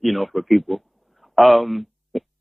you know for people. Um,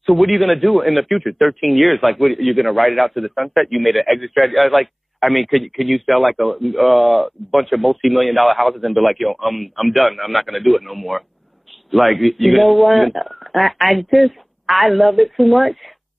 so what are you gonna do in the future? Thirteen years, like what you're gonna ride it out to the sunset? You made an exit strategy. I was like, I mean, could could you sell like a uh, bunch of multi million dollar houses and be like, yo, I'm I'm done. I'm not gonna do it no more. Like you, you know what? I, I just I love it too much.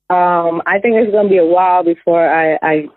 Um, I think it's gonna be a while before I I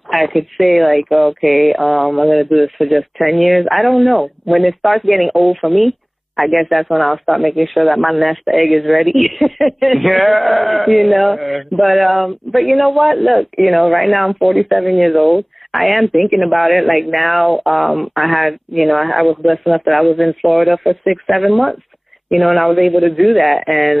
I could say like, okay, um, I'm gonna do this for just ten years. I don't know. When it starts getting old for me, I guess that's when I'll start making sure that my nest egg is ready. yeah. You know. But um but you know what? Look, you know, right now I'm forty seven years old. I am thinking about it. Like now, um, I had, you know, I, I was blessed enough that I was in Florida for six, seven months, you know, and I was able to do that. And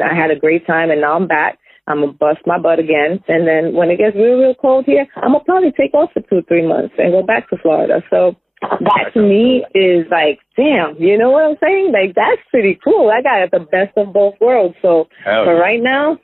I had a great time. And now I'm back. I'm gonna bust my butt again, and then when it gets real, real cold here, I'm gonna probably take off for two, three months and go back to Florida. So that to me is like, damn, you know what I'm saying? Like that's pretty cool. I got the best of both worlds. So Hell for yeah. right now,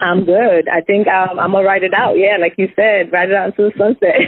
I'm good. I think um, I'm gonna write it out. Yeah, like you said, write it out into the sunset.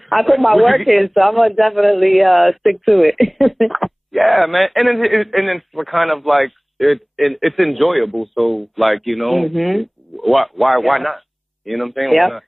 I put my work in, so I'm gonna definitely uh, stick to it. Yeah, man, and then it, and then for kind of like it, it it's enjoyable. So like you know, hmm why why why not? You know what I'm saying? Yep.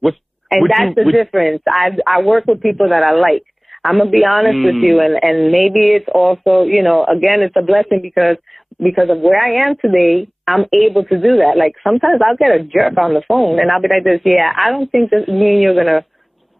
What's And Would that's you- the would- difference. I I work with people that I like. I'm gonna be honest with Mm. you, and and maybe it's also you know again it's a blessing because because of where I am today, I'm able to do that. Like sometimes I'll get a jerk on the phone, and I'll be like this, yeah, I don't think that me and you're gonna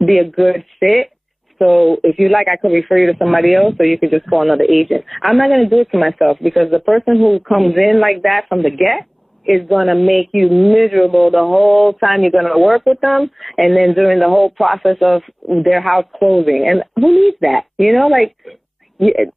be a good fit. So if you like, I could refer you to somebody else, or you could just call another agent. I'm not gonna do it to myself because the person who comes in like that from the get is going to make you miserable the whole time you're going to work with them and then during the whole process of their house closing. And who needs that? You know, like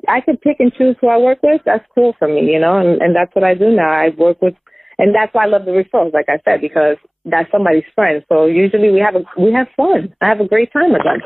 I could pick and choose who I work with. That's cool for me, you know, and, and that's what I do now. I work with, and that's why I love the referrals, like I said, because that's somebody's friend. So usually we have a, we have fun. I have a great time with them.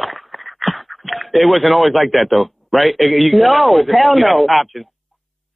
it wasn't always like that though, right? You, No, hell no. Options,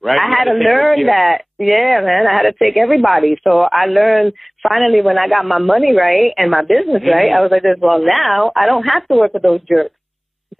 right? I had to learn that. Yeah, man. I had to take everybody. So I learned finally when I got my money right and my business right, Mhm. I was like this, well now I don't have to work with those jerks.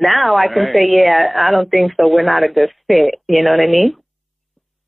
Now I can Right. say, yeah, I don't think so. We're not a good fit. You know what I mean?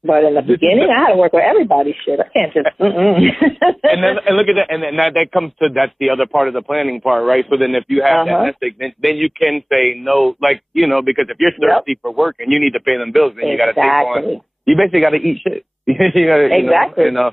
But in the beginning, I had to work with everybody. Shit, I can't just. And then and look at that, and then that, that comes to that's the other part of the planning part, right? So then if you have Uh-huh. that egg, then, then you can say no, like you know, because if you're Yep. thirsty for work and you need to pay them bills, then you got to take on. You basically got to eat shit. you gotta, you know, Exactly. and, uh,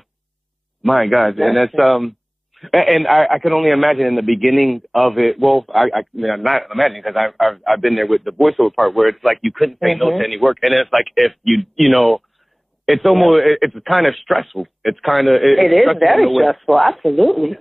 my God, and that's um, and- I, I can only imagine in the beginning of it. Well, I, I, I mean, I'm not imagining because I've, I've I've been there with the voiceover part where it's like you couldn't say no Mhm. to any work, and it's like if you you know. It's almost, it- it's kind of stressful. It's kind of, it, It is stressful very stressful. Absolutely.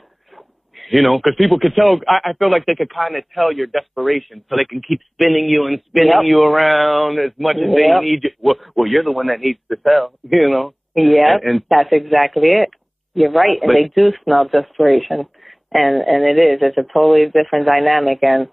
You know, because people could tell. I, I feel like they could kind of tell your desperation, so they can keep spinning you and spinning Yep. you around as much as Yep. they need you. Well, well, you're the one that needs to sell. You know, Yeah, And- that's exactly it. You're right, and But- they do smell desperation, and and it is. It's a totally different dynamic, and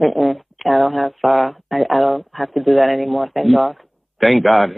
I don't have uh, I, I don't have to do that anymore. Thank Mm. God. Thank God.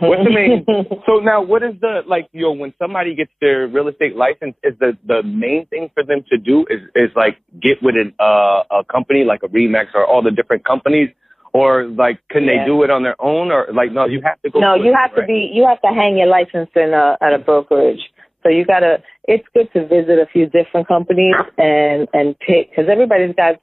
What's the main? So now, what is the like? You know, when somebody gets their real estate license, is the the main thing for them to do is is like get with an, uh, a company like a Remax or all the different companies, or like can Yeah. they do it on their own, or like no, you have to go. no, you it, have to be. You have to hang your license in a, at a brokerage. So you gotta. It's good to visit a few different companies and and pick because everybody's got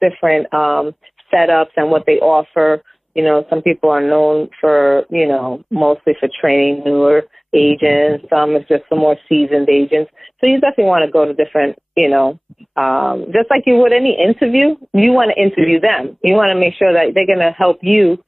different um, setups and what they offer. You know, some people are known for you know mostly for training newer agents. Some is just for more seasoned agents. So you definitely want to go to different. You know, um, just like you would any interview, you want to interview them. You want to make sure that they're gonna help you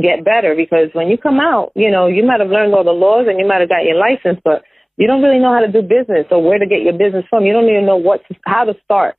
get better because when you come out, you know, you might have learned all the laws and you might have got your license, but you don't really know how to do business or where to get your business from. You don't even know what to, how to start,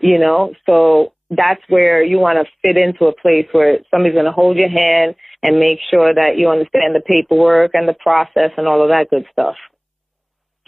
you know. So that's where you want to fit into a place where somebody's going to hold your hand and make sure that you understand the paperwork and the process and all of that good stuff.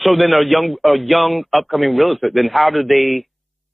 So then a young a young upcoming real estate, then how do they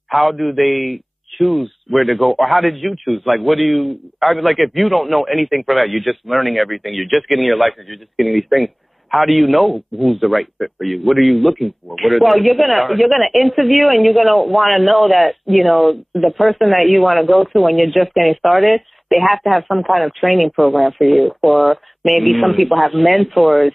how do they choose where to go or how did you choose? Like what do you I mean like if you don't know anything from that, you're just learning everything, you're just getting your license, you're just getting these things. How do you know who's the right fit for you? What are you looking for? What are well, you're gonna you're gonna interview and you're gonna want to know that you know the person that you want to go to when you're just getting started. They have to have some kind of training program for you, or maybe mm. some people have mentors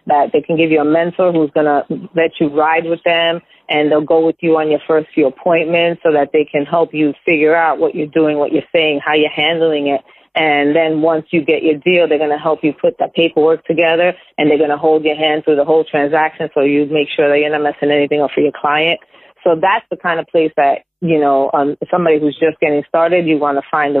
that they can give you a mentor who's gonna let you ride with them, and they'll go with you on your first few appointments so that they can help you figure out what you're doing, what you're saying, how you're handling it. And then once you get your deal, they're going to help you put the paperwork together and they're going to hold your hand through the whole transaction so you make sure that you're not messing anything up for your client. So that's the kind of place that, you know, um, somebody who's just getting started, you want to find the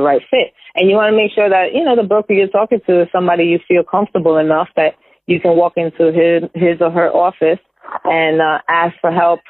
right fit. And you want to make sure that, you know, the broker you're talking to is somebody you feel comfortable enough that you can walk into his, his or her office and uh, ask for help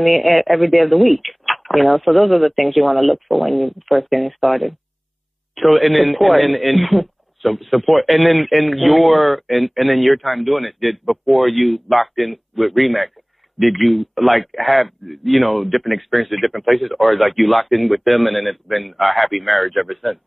mean, every day of the week. You know, so those are the things you want to look for when you're first getting started. So and then and, and, and so support and then and your and and then your time doing it did before you locked in with Remax. Did you like have you know different experiences at different places, or like you locked in with them and then it's been a happy marriage ever since?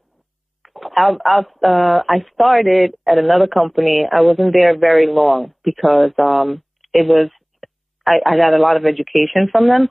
I, I, uh, I started at another company. I wasn't there very long because um, it was I, I got a lot of education from them,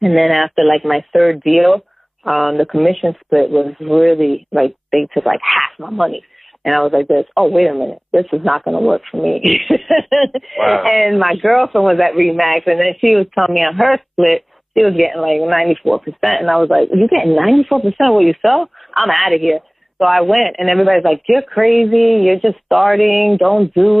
and then after like my third deal, um, the commission split was really like they took like half my money. And I was like this, oh, wait a minute, this is not going to work for me. wow. And my girlfriend was at Remax, and then she was telling me on her split, she was getting like 94%. And I was like, you getting 94% of what you sell? I'm out of here. So I went, and everybody's like, you're crazy. You're just starting. Don't do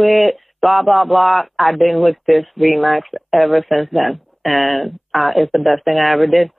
it. Blah, blah, blah. I've been with this Remax ever since then. And uh, it's the best thing I ever did.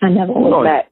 I never looked back.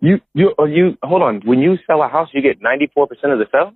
You you uh, you hold on. When you sell a house, you get ninety four percent of the sale.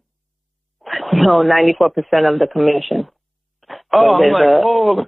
No, ninety four percent of the commission. Oh, so I'm like, a... oh.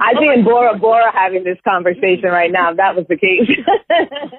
I'd be in Bora Bora having this conversation right now if that was the case.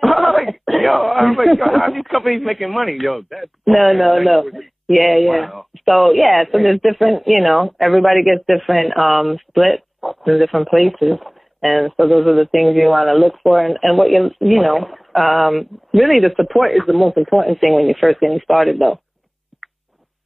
like, yo, I'm like, how these companies making money? Yo, that's no, no, no. Yeah, yeah. Wow. So yeah, so there's different. You know, everybody gets different um splits in different places. And so those are the things you want to look for and, and what you, you know, um, really the support is the most important thing when you're first getting started though.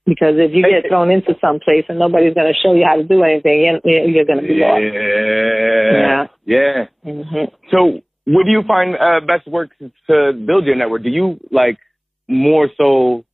Because if you get thrown into some place and nobody's going to show you how to do anything, you're, you're going to be lost. Yeah. Yeah. Mm-hmm. So what do you find uh, best works to build your network? Do you like more so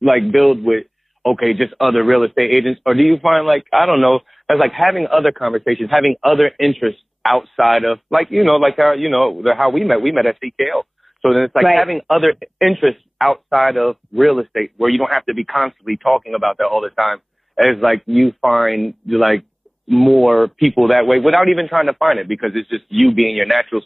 like build with okay, just other real estate agents, or do you find like I don't know, as like having other conversations, having other interests outside of like you know like how you know the, how we met. We met at CKO so then it's like right. having other interests outside of real estate where you don't have to be constantly talking about that all the time. As like you find like more people that way without even trying to find it because it's just you being your natural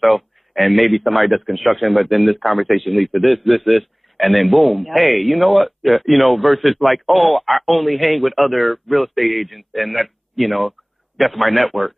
self and maybe somebody does construction but then this conversation leads to this this this and then boom yep. hey you know what? Uh, you know versus like oh i only hang with other real estate agents and that's you know that's my network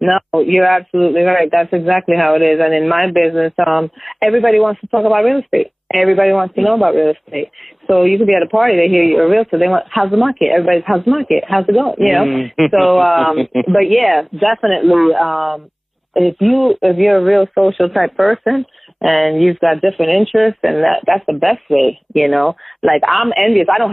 no, you're absolutely right. That's exactly how it is. And in my business, um, everybody wants to talk about real estate. Everybody wants to know about real estate. So you could be at a party, they hear you're a realtor, they want, how's the market? Everybody's, how's the market? How's it going? You know? Mm. so, um, but yeah, definitely, um, if you, if you're a real social type person and you've got different interests and that, that's the best way, you know? Like I'm envious. I don't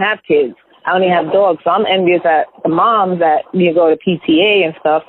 have kids. I only have dogs. So I'm envious at the moms that you go to PTA and stuff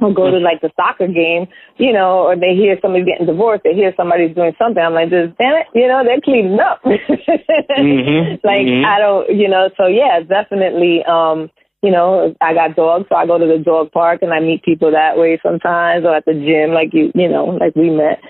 or go to like the soccer game, you know, or they hear somebody getting divorced, they hear somebody's doing something. I'm like, just damn it, you know, they're cleaning up. mm-hmm. Like mm-hmm. I don't, you know, so yeah, definitely. Um, you know, I got dogs, so I go to the dog park and I meet people that way sometimes, or at the gym, like you, you know, like we met.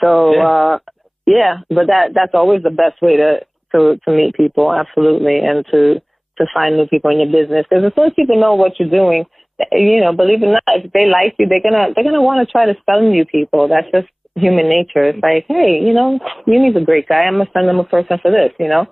So yeah. uh yeah, but that that's always the best way to to to meet people, absolutely, and to to find new people in your business. Because as soon as people know what you're doing, you know, believe it or not, if they like you, they're gonna they're gonna want to try to sell you people. That's just human nature. It's like, hey, you know, Uni's a great guy. I'm gonna send them a person for this. You know.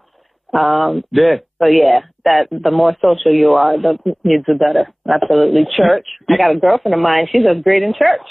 Um, yeah. So yeah, that the more social you are, the you do better. Absolutely. Church. I got a girlfriend of mine. She does great in church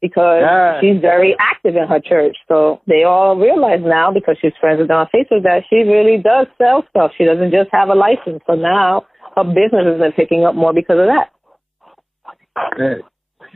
because she's very active in her church. So they all realize now because she's friends with them on Facebook that she really does sell stuff. She doesn't just have a license. So now her business been picking up more because of that.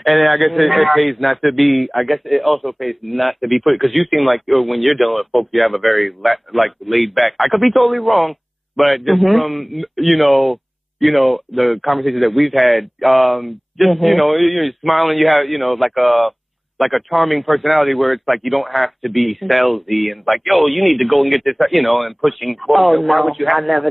And I guess it, it, pays not to be. I guess it also pays not to be put because you seem like uh, when you're dealing with folks, you have a very la- like laid back. I could be totally wrong, but just Mhm. from you know, you know, the conversations that we've had, um, just Mhm. you know, you're smiling. You have you know like a like a charming personality where it's like you don't have to be Mm-hmm. salesy and like, yo, you need to go and get this, you know, and pushing. Oh Why no, would you I never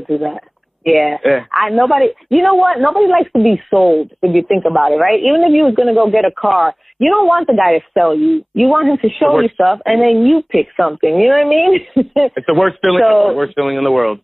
do that. Yeah. Yeah. I nobody you know what? Nobody likes to be sold if you think about it, right? Even if you was gonna go get a car, you don't want the guy to sell you. You want him to show you stuff and then you pick something. You know what I mean? It's the worst feeling. So- the worst feeling in the world.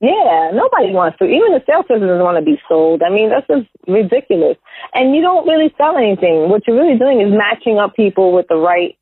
yeah, nobody wants to. Even the salesperson doesn't want to be sold. I mean, that's just ridiculous. And you don't really sell anything. What you're really doing is matching up people with the right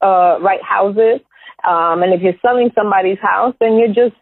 uh right houses. Um and if you're selling somebody's house, then you're just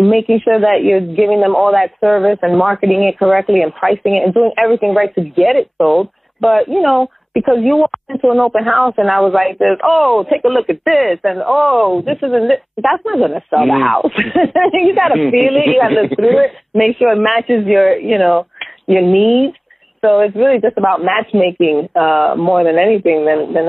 making sure that you're giving them all that service and marketing it correctly and pricing it and doing everything right to get it sold. But, you know, because you walked into an open house and I was like this, oh, take a look at this and oh, this isn't this. That's not going to sell the Mm. house. you got to feel it. You got to look through it. Make sure it matches your, you know, your needs. So it's really just about matchmaking uh, more than anything than, than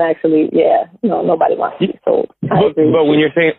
actually, yeah, no, nobody wants to be sold. But, but when you're saying,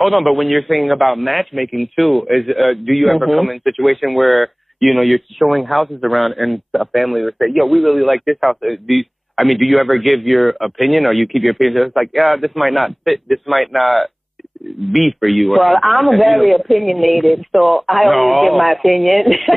hold on, but when you're saying about matchmaking too, is uh, do you ever Mhm. come in a situation where you know you're showing houses around and a family will say, "Yo, we really like this house." Uh, Do you, I mean, do you ever give your opinion, or you keep your opinion? It's like, yeah, this might not fit. This might not be for you. Well, I'm like very opinionated, so I always give my opinion.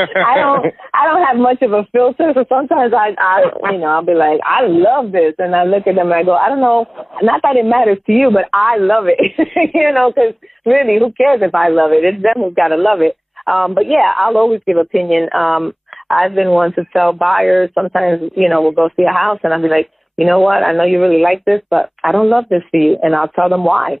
I don't, I don't have much of a filter, so sometimes I, I, you know, I'll be like, I love this, and I look at them and I go, I don't know, not that it matters to you, but I love it, you know, because really, who cares if I love it? It's them who's got to love it. Um, but yeah, I'll always give opinion. Um, I've been one to tell buyers. Sometimes, you know, we'll go see a house, and I'll be like, you know what? I know you really like this, but I don't love this for you, and I'll tell them why.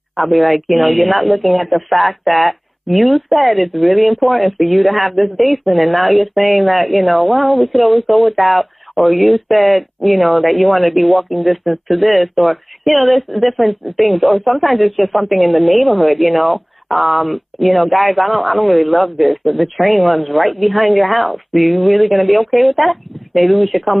I'll be like, you know, you're mm. not looking at the fact that you said it's really important for you to have this basement, and now you're saying that, you know, well, we could always go without, or you said, you know, that you want to be walking distance to this, or, you know, there's different things, or sometimes it's just something in the neighborhood, you know. Um, you know, guys, I don't, I don't really love this, but the train runs right behind your house. Are you really going to be okay with that? Maybe we should come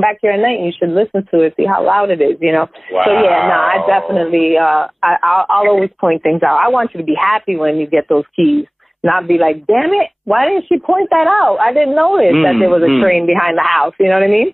back here at night and you should listen to it, see how loud it is, you know. Wow. So yeah, no, I definitely, uh, I, I'll, I'll always point things out. I want you to be happy when you get those keys, not be like, damn it, why didn't she point that out? I didn't notice that Mm, there was a mm. train behind the house. You know what I mean?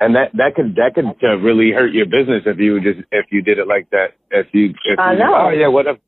and that that could that could uh, really hurt your business if you just if you did it like that. If you if I you, know. oh yeah, what if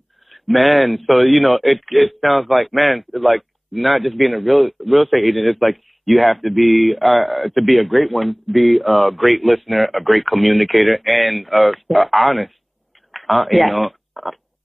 man? So you know it it sounds like man like not just being a real real estate agent. It's like you have to be uh, to be a great one, be a great listener, a great communicator, and uh, uh, honest. Uh, you Yeah. know,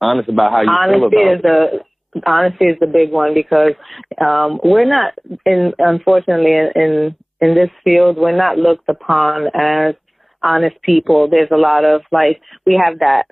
honest about how you feel honesty about is the honesty is the big one because um, we're not in unfortunately in, in in this field we're not looked upon as honest people. There's a lot of like we have that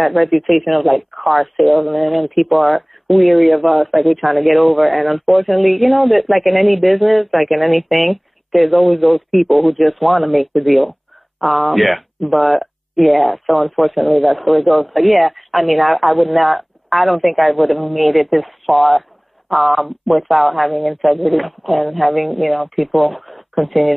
that reputation of like car salesmen and people are weary of us like we're trying to get over. And unfortunately you know that like in any business like in anything there's always those people who just want to make the deal. Um Yeah. but yeah so unfortunately that's where it goes. But yeah i mean i i would not i don't think i would have made it this far um without having integrity and having you know people continue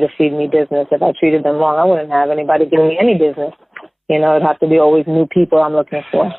to feed me business. If i treated them wrong i wouldn't have anybody give me any business you know it'd have to be always new people i'm looking for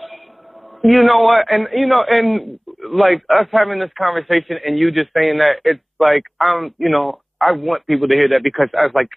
You know what? And you know, and like us having this conversation and you just saying that, it's like I'm, you know, I want people to hear that because I was like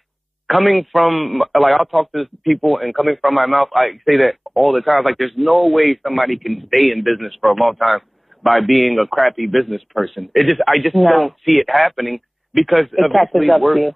coming from like I'll talk to people and coming from my mouth, I say that all the time. Like there's no way somebody can stay in business for a long time by being a crappy business person. It just I just No. don't see it happening because it up we're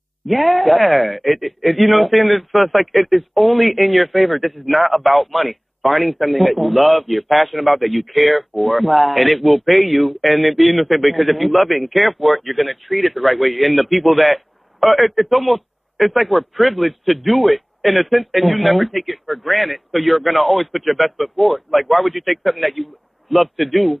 yeah, it, it, it, you know what I'm saying? It's, it's like it, it's only in your favor. This is not about money. Finding something that you love, you're passionate about, that you care for, Right. and it will pay you. And it, you know, what I'm saying? because if you love it and care for it, you're going to treat it the right way. And the people that uh, it, it's almost it's like we're privileged to do it in a sense, and you Mhm. never take it for granted. So you're going to always put your best foot forward. Like, why would you take something that you love to do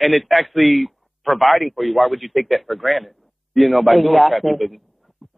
and it's actually providing for you? Why would you take that for granted? You know, by doing Exactly. crappy business.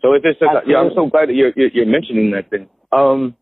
So if it's just, yeah, I'm so glad that you're, you're, you're mentioning that thing. Um,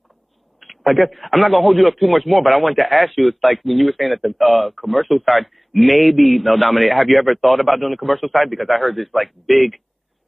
I guess I'm not gonna hold you up too much more, but I wanted to ask you. It's like when you were saying that the uh, commercial side maybe they'll dominate. Have you ever thought about doing the commercial side? Because I heard there's like big,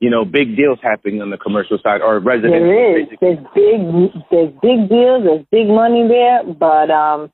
you know, big deals happening on the commercial side or residential. There is. basically. There's big, there's big deals. There's big money there, but um,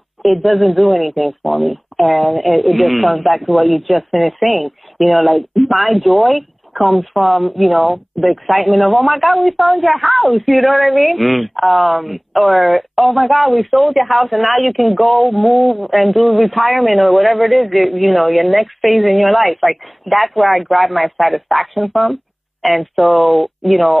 it doesn't do anything for me. And it, it just mm. comes back to what you just finished saying. You know, like my joy comes from, you know, the excitement of, oh my God, we found your house. You know what I mean? Mm. Um, or, oh my God, we sold your house and now you can go move and do retirement or whatever it is, you, you know, your next phase in your life. Like that's where I grab my satisfaction from. And so, you know,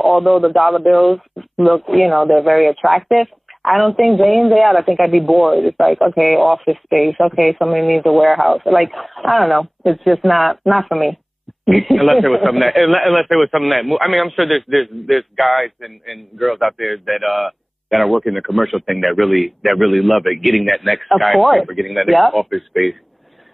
although the dollar bills look, you know, they're very attractive, I don't think day in, day out, I think I'd be bored. It's like, okay, office space. Okay, somebody needs a warehouse. Like, I don't know. It's just not, not for me. Unless there was something that, unless there was something that, I mean, I'm sure there's, there's, there's guys and, and girls out there that, uh, that are working the commercial thing that really, that really love it, getting that next skyscraper, getting that next yep. office space.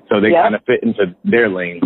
So they yep. kind of fit into their lane.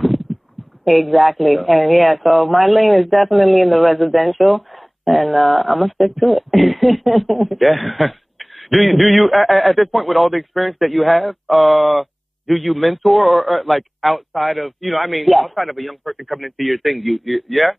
Exactly. So. And yeah, so my lane is definitely in the residential and uh, I'm gonna stick to it. yeah. Do you do you at, at, this point with all the experience that you have, uh, do you mentor or, or like outside of you know I mean yes. outside of a young person coming into your thing, you, you yeah.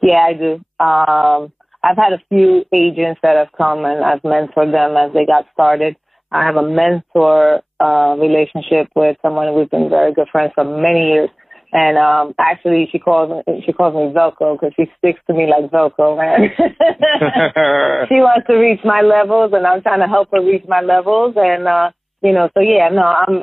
Yeah, I do. Um, I've had a few agents that have come and I've mentored them as they got started. I have a mentor uh, relationship with someone we've been very good friends for many years. And um actually, she calls me she calls me Velcro because she sticks to me like Velcro, man. she wants to reach my levels, and I'm trying to help her reach my levels. And uh, you know, so yeah, no, I'm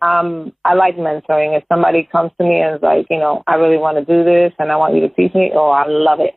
um I like mentoring. If somebody comes to me and is like, you know, I really want to do this, and I want you to teach me, oh, I love it.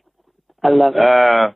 I love it. Uh,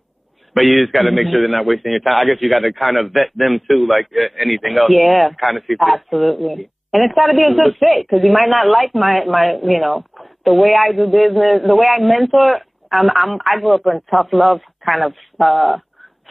but you just got to mm-hmm. make sure they're not wasting your time. I guess you got to kind of vet them too, like uh, anything else. Yeah, kind of see. Absolutely. And it's got to be a good fit because you might not like my my you know the way I do business, the way I mentor. I'm I'm I grew up in tough love kind of uh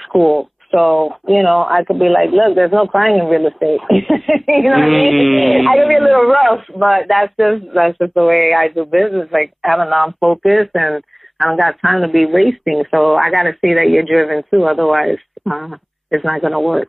school. So, you know, I could be like, look, there's no crying in real estate. you know what mm. I mean? Mm. I can be a little rough, but that's just that's just the way I do business. Like I don't know, I'm focused and I don't got time to be wasting. So I gotta see that you're driven too, otherwise uh it's not gonna work.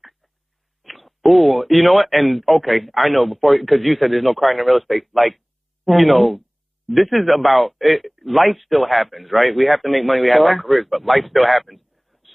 Oh, you know what? And okay, I know before because you said there's no crying in real estate. Like, mm-hmm. you know, this is about it, life. Still happens, right? We have to make money. We have sure. our careers, but life still happens.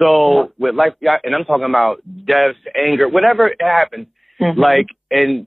So with life, and I'm talking about deaths, anger, whatever happens. Mm-hmm. Like, and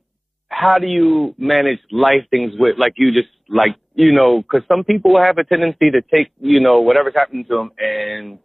how do you manage life things with like you just like you know because some people have a tendency to take you know whatever's happening to them and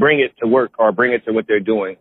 bring it to work or bring it to what they're doing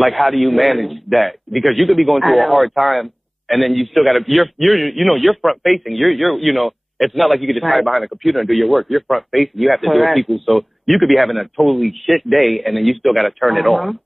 like, how do you manage that? Because you could be going through a hard time, and then you still got to you're you're you know you're front facing. You're you're you know it's not like you can just right. hide behind a computer and do your work. You're front facing. You have to Correct. deal with people. So you could be having a totally shit day, and then you still got to turn uh-huh. it on.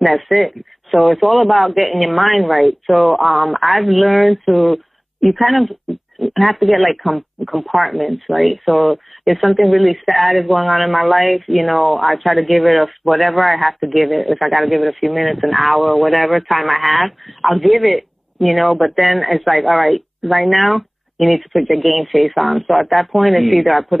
That's it. So it's all about getting your mind right. So um, I've learned to you kind of have to get like com- compartments, right? So if something really sad is going on in my life, you know, I try to give it a whatever I have to give it. If I got to give it a few minutes, an hour, whatever time I have, I'll give it, you know. But then it's like, all right, right now you need to put your game face on. So at that point, it's mm. either I put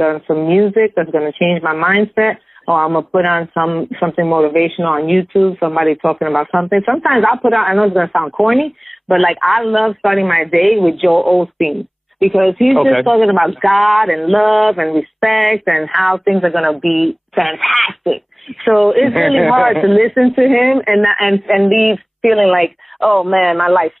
on some music that's going to change my mindset, or I'm gonna put on some something motivational on YouTube. Somebody talking about something. Sometimes I'll put on. I know it's gonna sound corny, but like I love starting my day with Joel Osteen because he's okay. just talking about God and love and respect and how things are going to be fantastic. So it's really hard to listen to him and and and leave feeling like, oh man, my life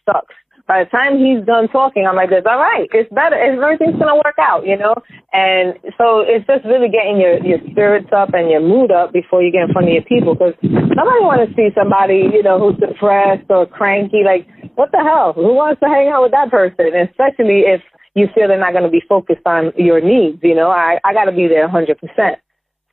sucks. By the time he's done talking, I'm like, this all right. It's better. Everything's gonna work out, you know. And so it's just really getting your your spirits up and your mood up before you get in front of your people, because nobody want to see somebody, you know, who's depressed or cranky. Like, what the hell? Who wants to hang out with that person? Especially if you feel they're not going to be focused on your needs. You know, I, I got to be there 100%.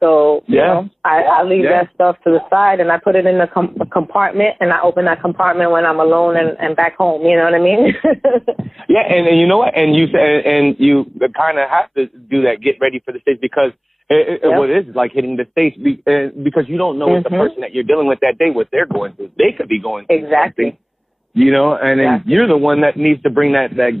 So, you yeah. know, I, I leave yeah. that stuff to the side and I put it in the com- a compartment and I open that compartment when I'm alone and, and back home. You know what I mean? yeah. And, and you know what? And you said, and you kind of have to do that, get ready for the stage because it, yep. what it is is like hitting the stage because you don't know mm-hmm. what the mm-hmm. person that you're dealing with that day, what they're going through. They could be going through exactly. Something you know, and then you're the one that needs to bring that that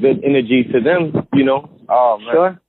good energy to them, you know. Oh, man. Sure.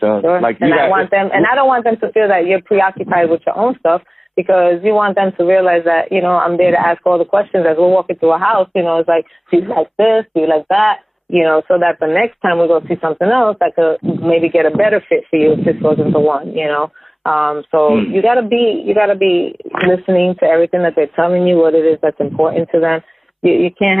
So sure. like, and I want them, and I don't want them to feel that you're preoccupied with your own stuff because you want them to realize that you know I'm there to ask all the questions as we're walking through a house. You know, it's like, do you like this? Do you like that? You know, so that the next time we go see something else, that could maybe get a better fit for you if this goes into one. You know. Um, so mm. you gotta be you gotta be listening to everything that they're telling you, what it is that's important to them, you, you can't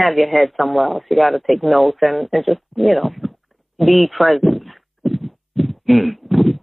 have your head somewhere else. You got to take notes and, and just, you know, be present. Mm.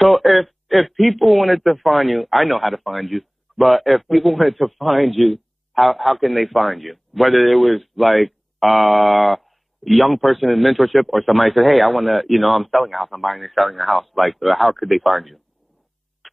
So if if people wanted to find you, I know how to find you, but if people wanted to find you, how how can they find you? Whether it was like uh young person in mentorship or somebody said, Hey, I wanna you know, I'm selling a house, I'm buying and selling a house, like uh, how could they find you?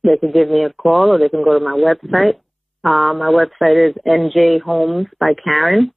They can give me a call or they can go to my website. Um, my website is NJ Homes by Karen.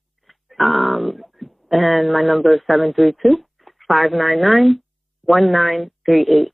Um, and my number is 732 599 1938.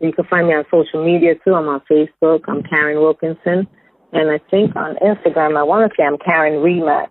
You can find me on social media too. I'm on Facebook. I'm Karen Wilkinson. And I think on Instagram, I want to say I'm Karen Remax.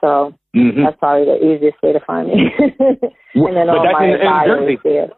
So mm-hmm. that's probably the easiest way to find me. and then but all that's my in, in Jersey. there.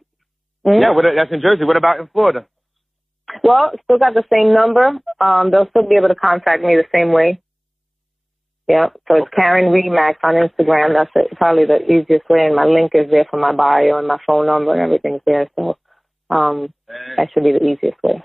Mm-hmm. Yeah, well, that's in Jersey. What about in Florida? Well, still got the same number. Um, they'll still be able to contact me the same way. Yeah, so it's Karen Remax on Instagram. That's it, probably the easiest way, and my link is there for my bio and my phone number and everything's there. So um, that should be the easiest way.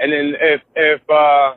And then if if uh,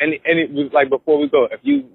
any any like before we go, if you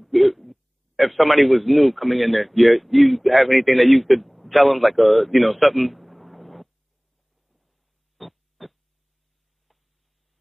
if somebody was new coming in there, you you have anything that you could tell them like a you know something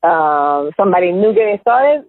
um, somebody new getting started?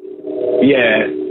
Yeah.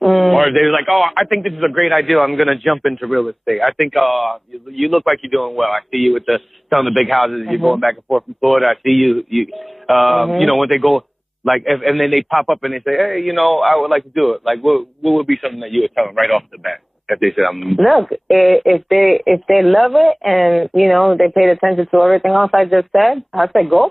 Mm. Or they're like, oh, I think this is a great idea. I'm gonna jump into real estate. I think uh, you, you look like you're doing well. I see you with the selling the big houses. You're mm-hmm. going back and forth from Florida. I see you. You, um, mm-hmm. you know, when they go like, if, and then they pop up and they say, hey, you know, I would like to do it. Like, what what would be something that you would tell them right off the bat? If they said, "I'm look," if they if they love it and you know they paid attention to everything else I just said, I said go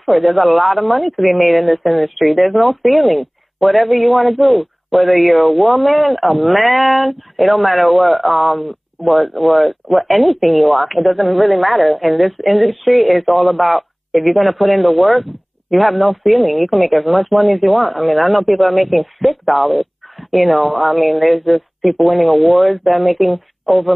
for it. There's a lot of money to be made in this industry. There's no ceiling. Whatever you want to do, whether you're a woman, a man, it don't matter what um what what what anything you are. It doesn't really matter. In this industry, it's all about if you're going to put in the work. You have no ceiling. You can make as much money as you want. I mean, I know people are making six dollars you know, I mean, there's just people winning awards that are making over a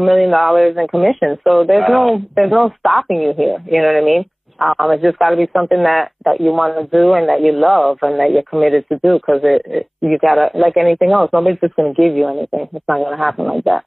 million dollars in commissions. So there's no there's no stopping you here. You know what I mean? Um, it's just got to be something that that you want to do and that you love and that you're committed to do because it, it you gotta like anything else. Nobody's just gonna give you anything. It's not gonna happen like that.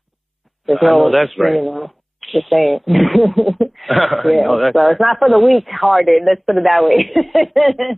There's no, that's right. You know, just saying. yeah. no, so it's not for the weak-hearted. Let's put it that way.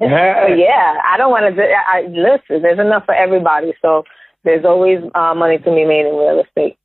yeah. yeah, I don't want to. I, listen, there's enough for everybody. So there's always uh, money to be made in real estate.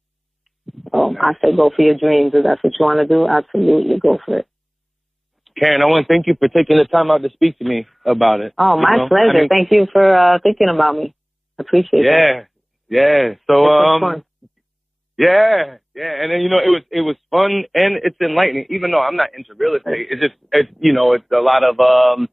So I say go for your dreams. If that's what you want to do, absolutely go for it. Karen, I want to thank you for taking the time out to speak to me about it. Oh, my know? pleasure. I mean, thank you for uh, thinking about me. I appreciate yeah, that. Yeah, yeah. So, um, yeah, yeah. And then, you know, it was, it was fun and it's enlightening, even though I'm not into real estate. It's just, it's, you know, it's a lot of, um,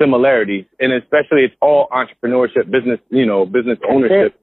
similarities and especially it's all entrepreneurship, business, you know, business ownership.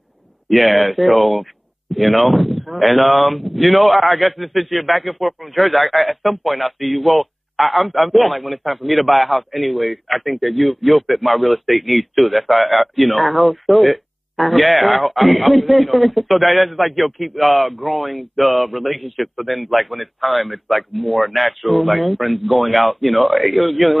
Yeah, so you know, and um, you know, I, I guess since you're back and forth from Jersey, I, I, at some point I'll see you. Well, I, I'm I'm feeling like when it's time for me to buy a house, anyways, I think that you you'll fit my real estate needs too. That's why I, you know. I hope so. It, I yeah, so. I, I, I, you know, so that, that's just like you'll keep uh growing the relationship. So then, like when it's time, it's like more natural, mm-hmm. like friends going out. You know, you, you know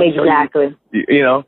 exactly. You, you know,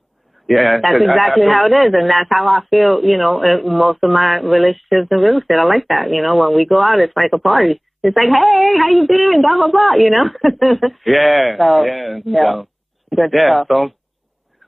yeah, that's exactly I, I how it is, and that's how I feel. You know, most of my relationships in real estate, I like that. You know, when we go out, it's like a party. It's like, hey, how you doing? Blah blah blah. You know. yeah. So, yeah. Yeah. So, yeah. So.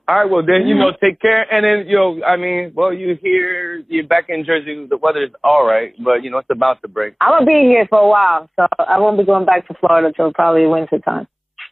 All right, well then you know take care, and then you know I mean, well you here, you're back in Jersey. The weather's all right, but you know it's about to break. I'm gonna be here for a while, so I won't be going back to Florida till probably winter time.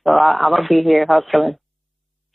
So I, I'm gonna be here hustling.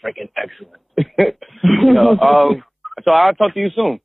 Freaking excellent. know, um, so I'll talk to you soon.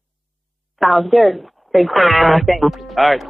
Sounds good. Take care. Thanks. All right.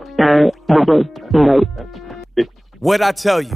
What I tell you?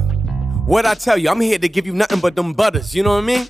What I tell you? I'm here to give you nothing but them butters. You know what I mean?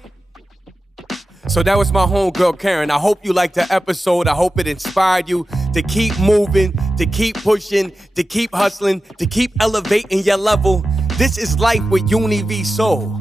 So that was my homegirl Karen. I hope you liked the episode. I hope it inspired you to keep moving, to keep pushing, to keep hustling, to keep elevating your level. This is life with Uni V Soul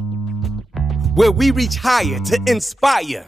where we reach higher to inspire.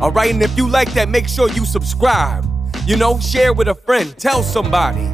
All right, and if you like that, make sure you subscribe. You know, share with a friend, tell somebody.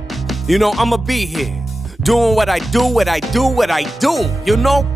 You know, I'ma be here doing what I do, what I do, what I do, you know?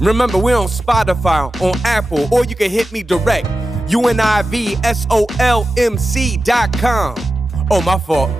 Remember, we're on Spotify, on Apple, or you can hit me direct. UNIVSOLMC.com. Oh, my fault.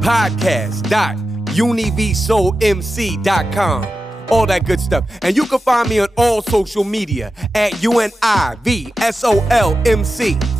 podcast.univsoulmc.com. All that good stuff. And you can find me on all social media at UNIVSOLMC.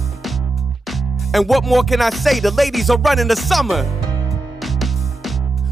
And what more can I say? The ladies are running the summer.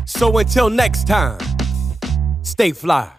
So until next time, stay fly.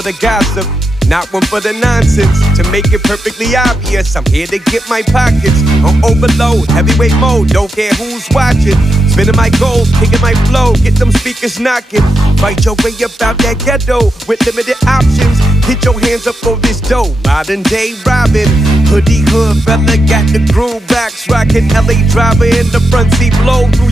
For the gossip, not one for the nonsense. To make it perfectly obvious, I'm here to get my pockets on overload, heavyweight mode. Don't care who's watching. Spinning my goals, kicking my flow, get them speakers knocking. Fight your way about that ghetto with limited options. Hit your hands up for this dough. Modern day Robin, hoodie hood fella got the groove backs rocking. LA driver in the front seat, blow through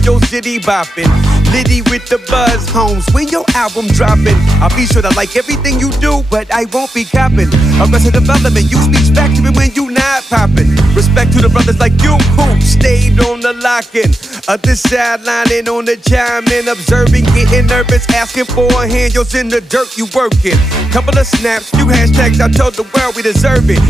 your city bopping. Liddy with the buzz, homes. When your album dropping, I'll be sure to like everything you do, but I won't be copping. Arrested development, you speech back to me when you not popping. Respect to the brothers like you who stayed on the locking. Other sidelining on the chime in, observing, getting nervous, asking for a hand. Yours in the dirt, you working. Couple of snaps, few hashtags, I told the world we deserve it.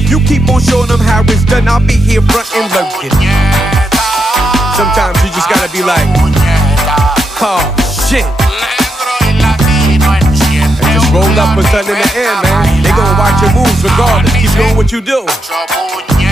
You keep on showing them how it's done, I'll be here front and lurking. Sometimes you just gotta be like, oh shit. And just up with something in the air, man. They gonna watch your moves regardless. Keep doing what you do.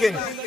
Locking.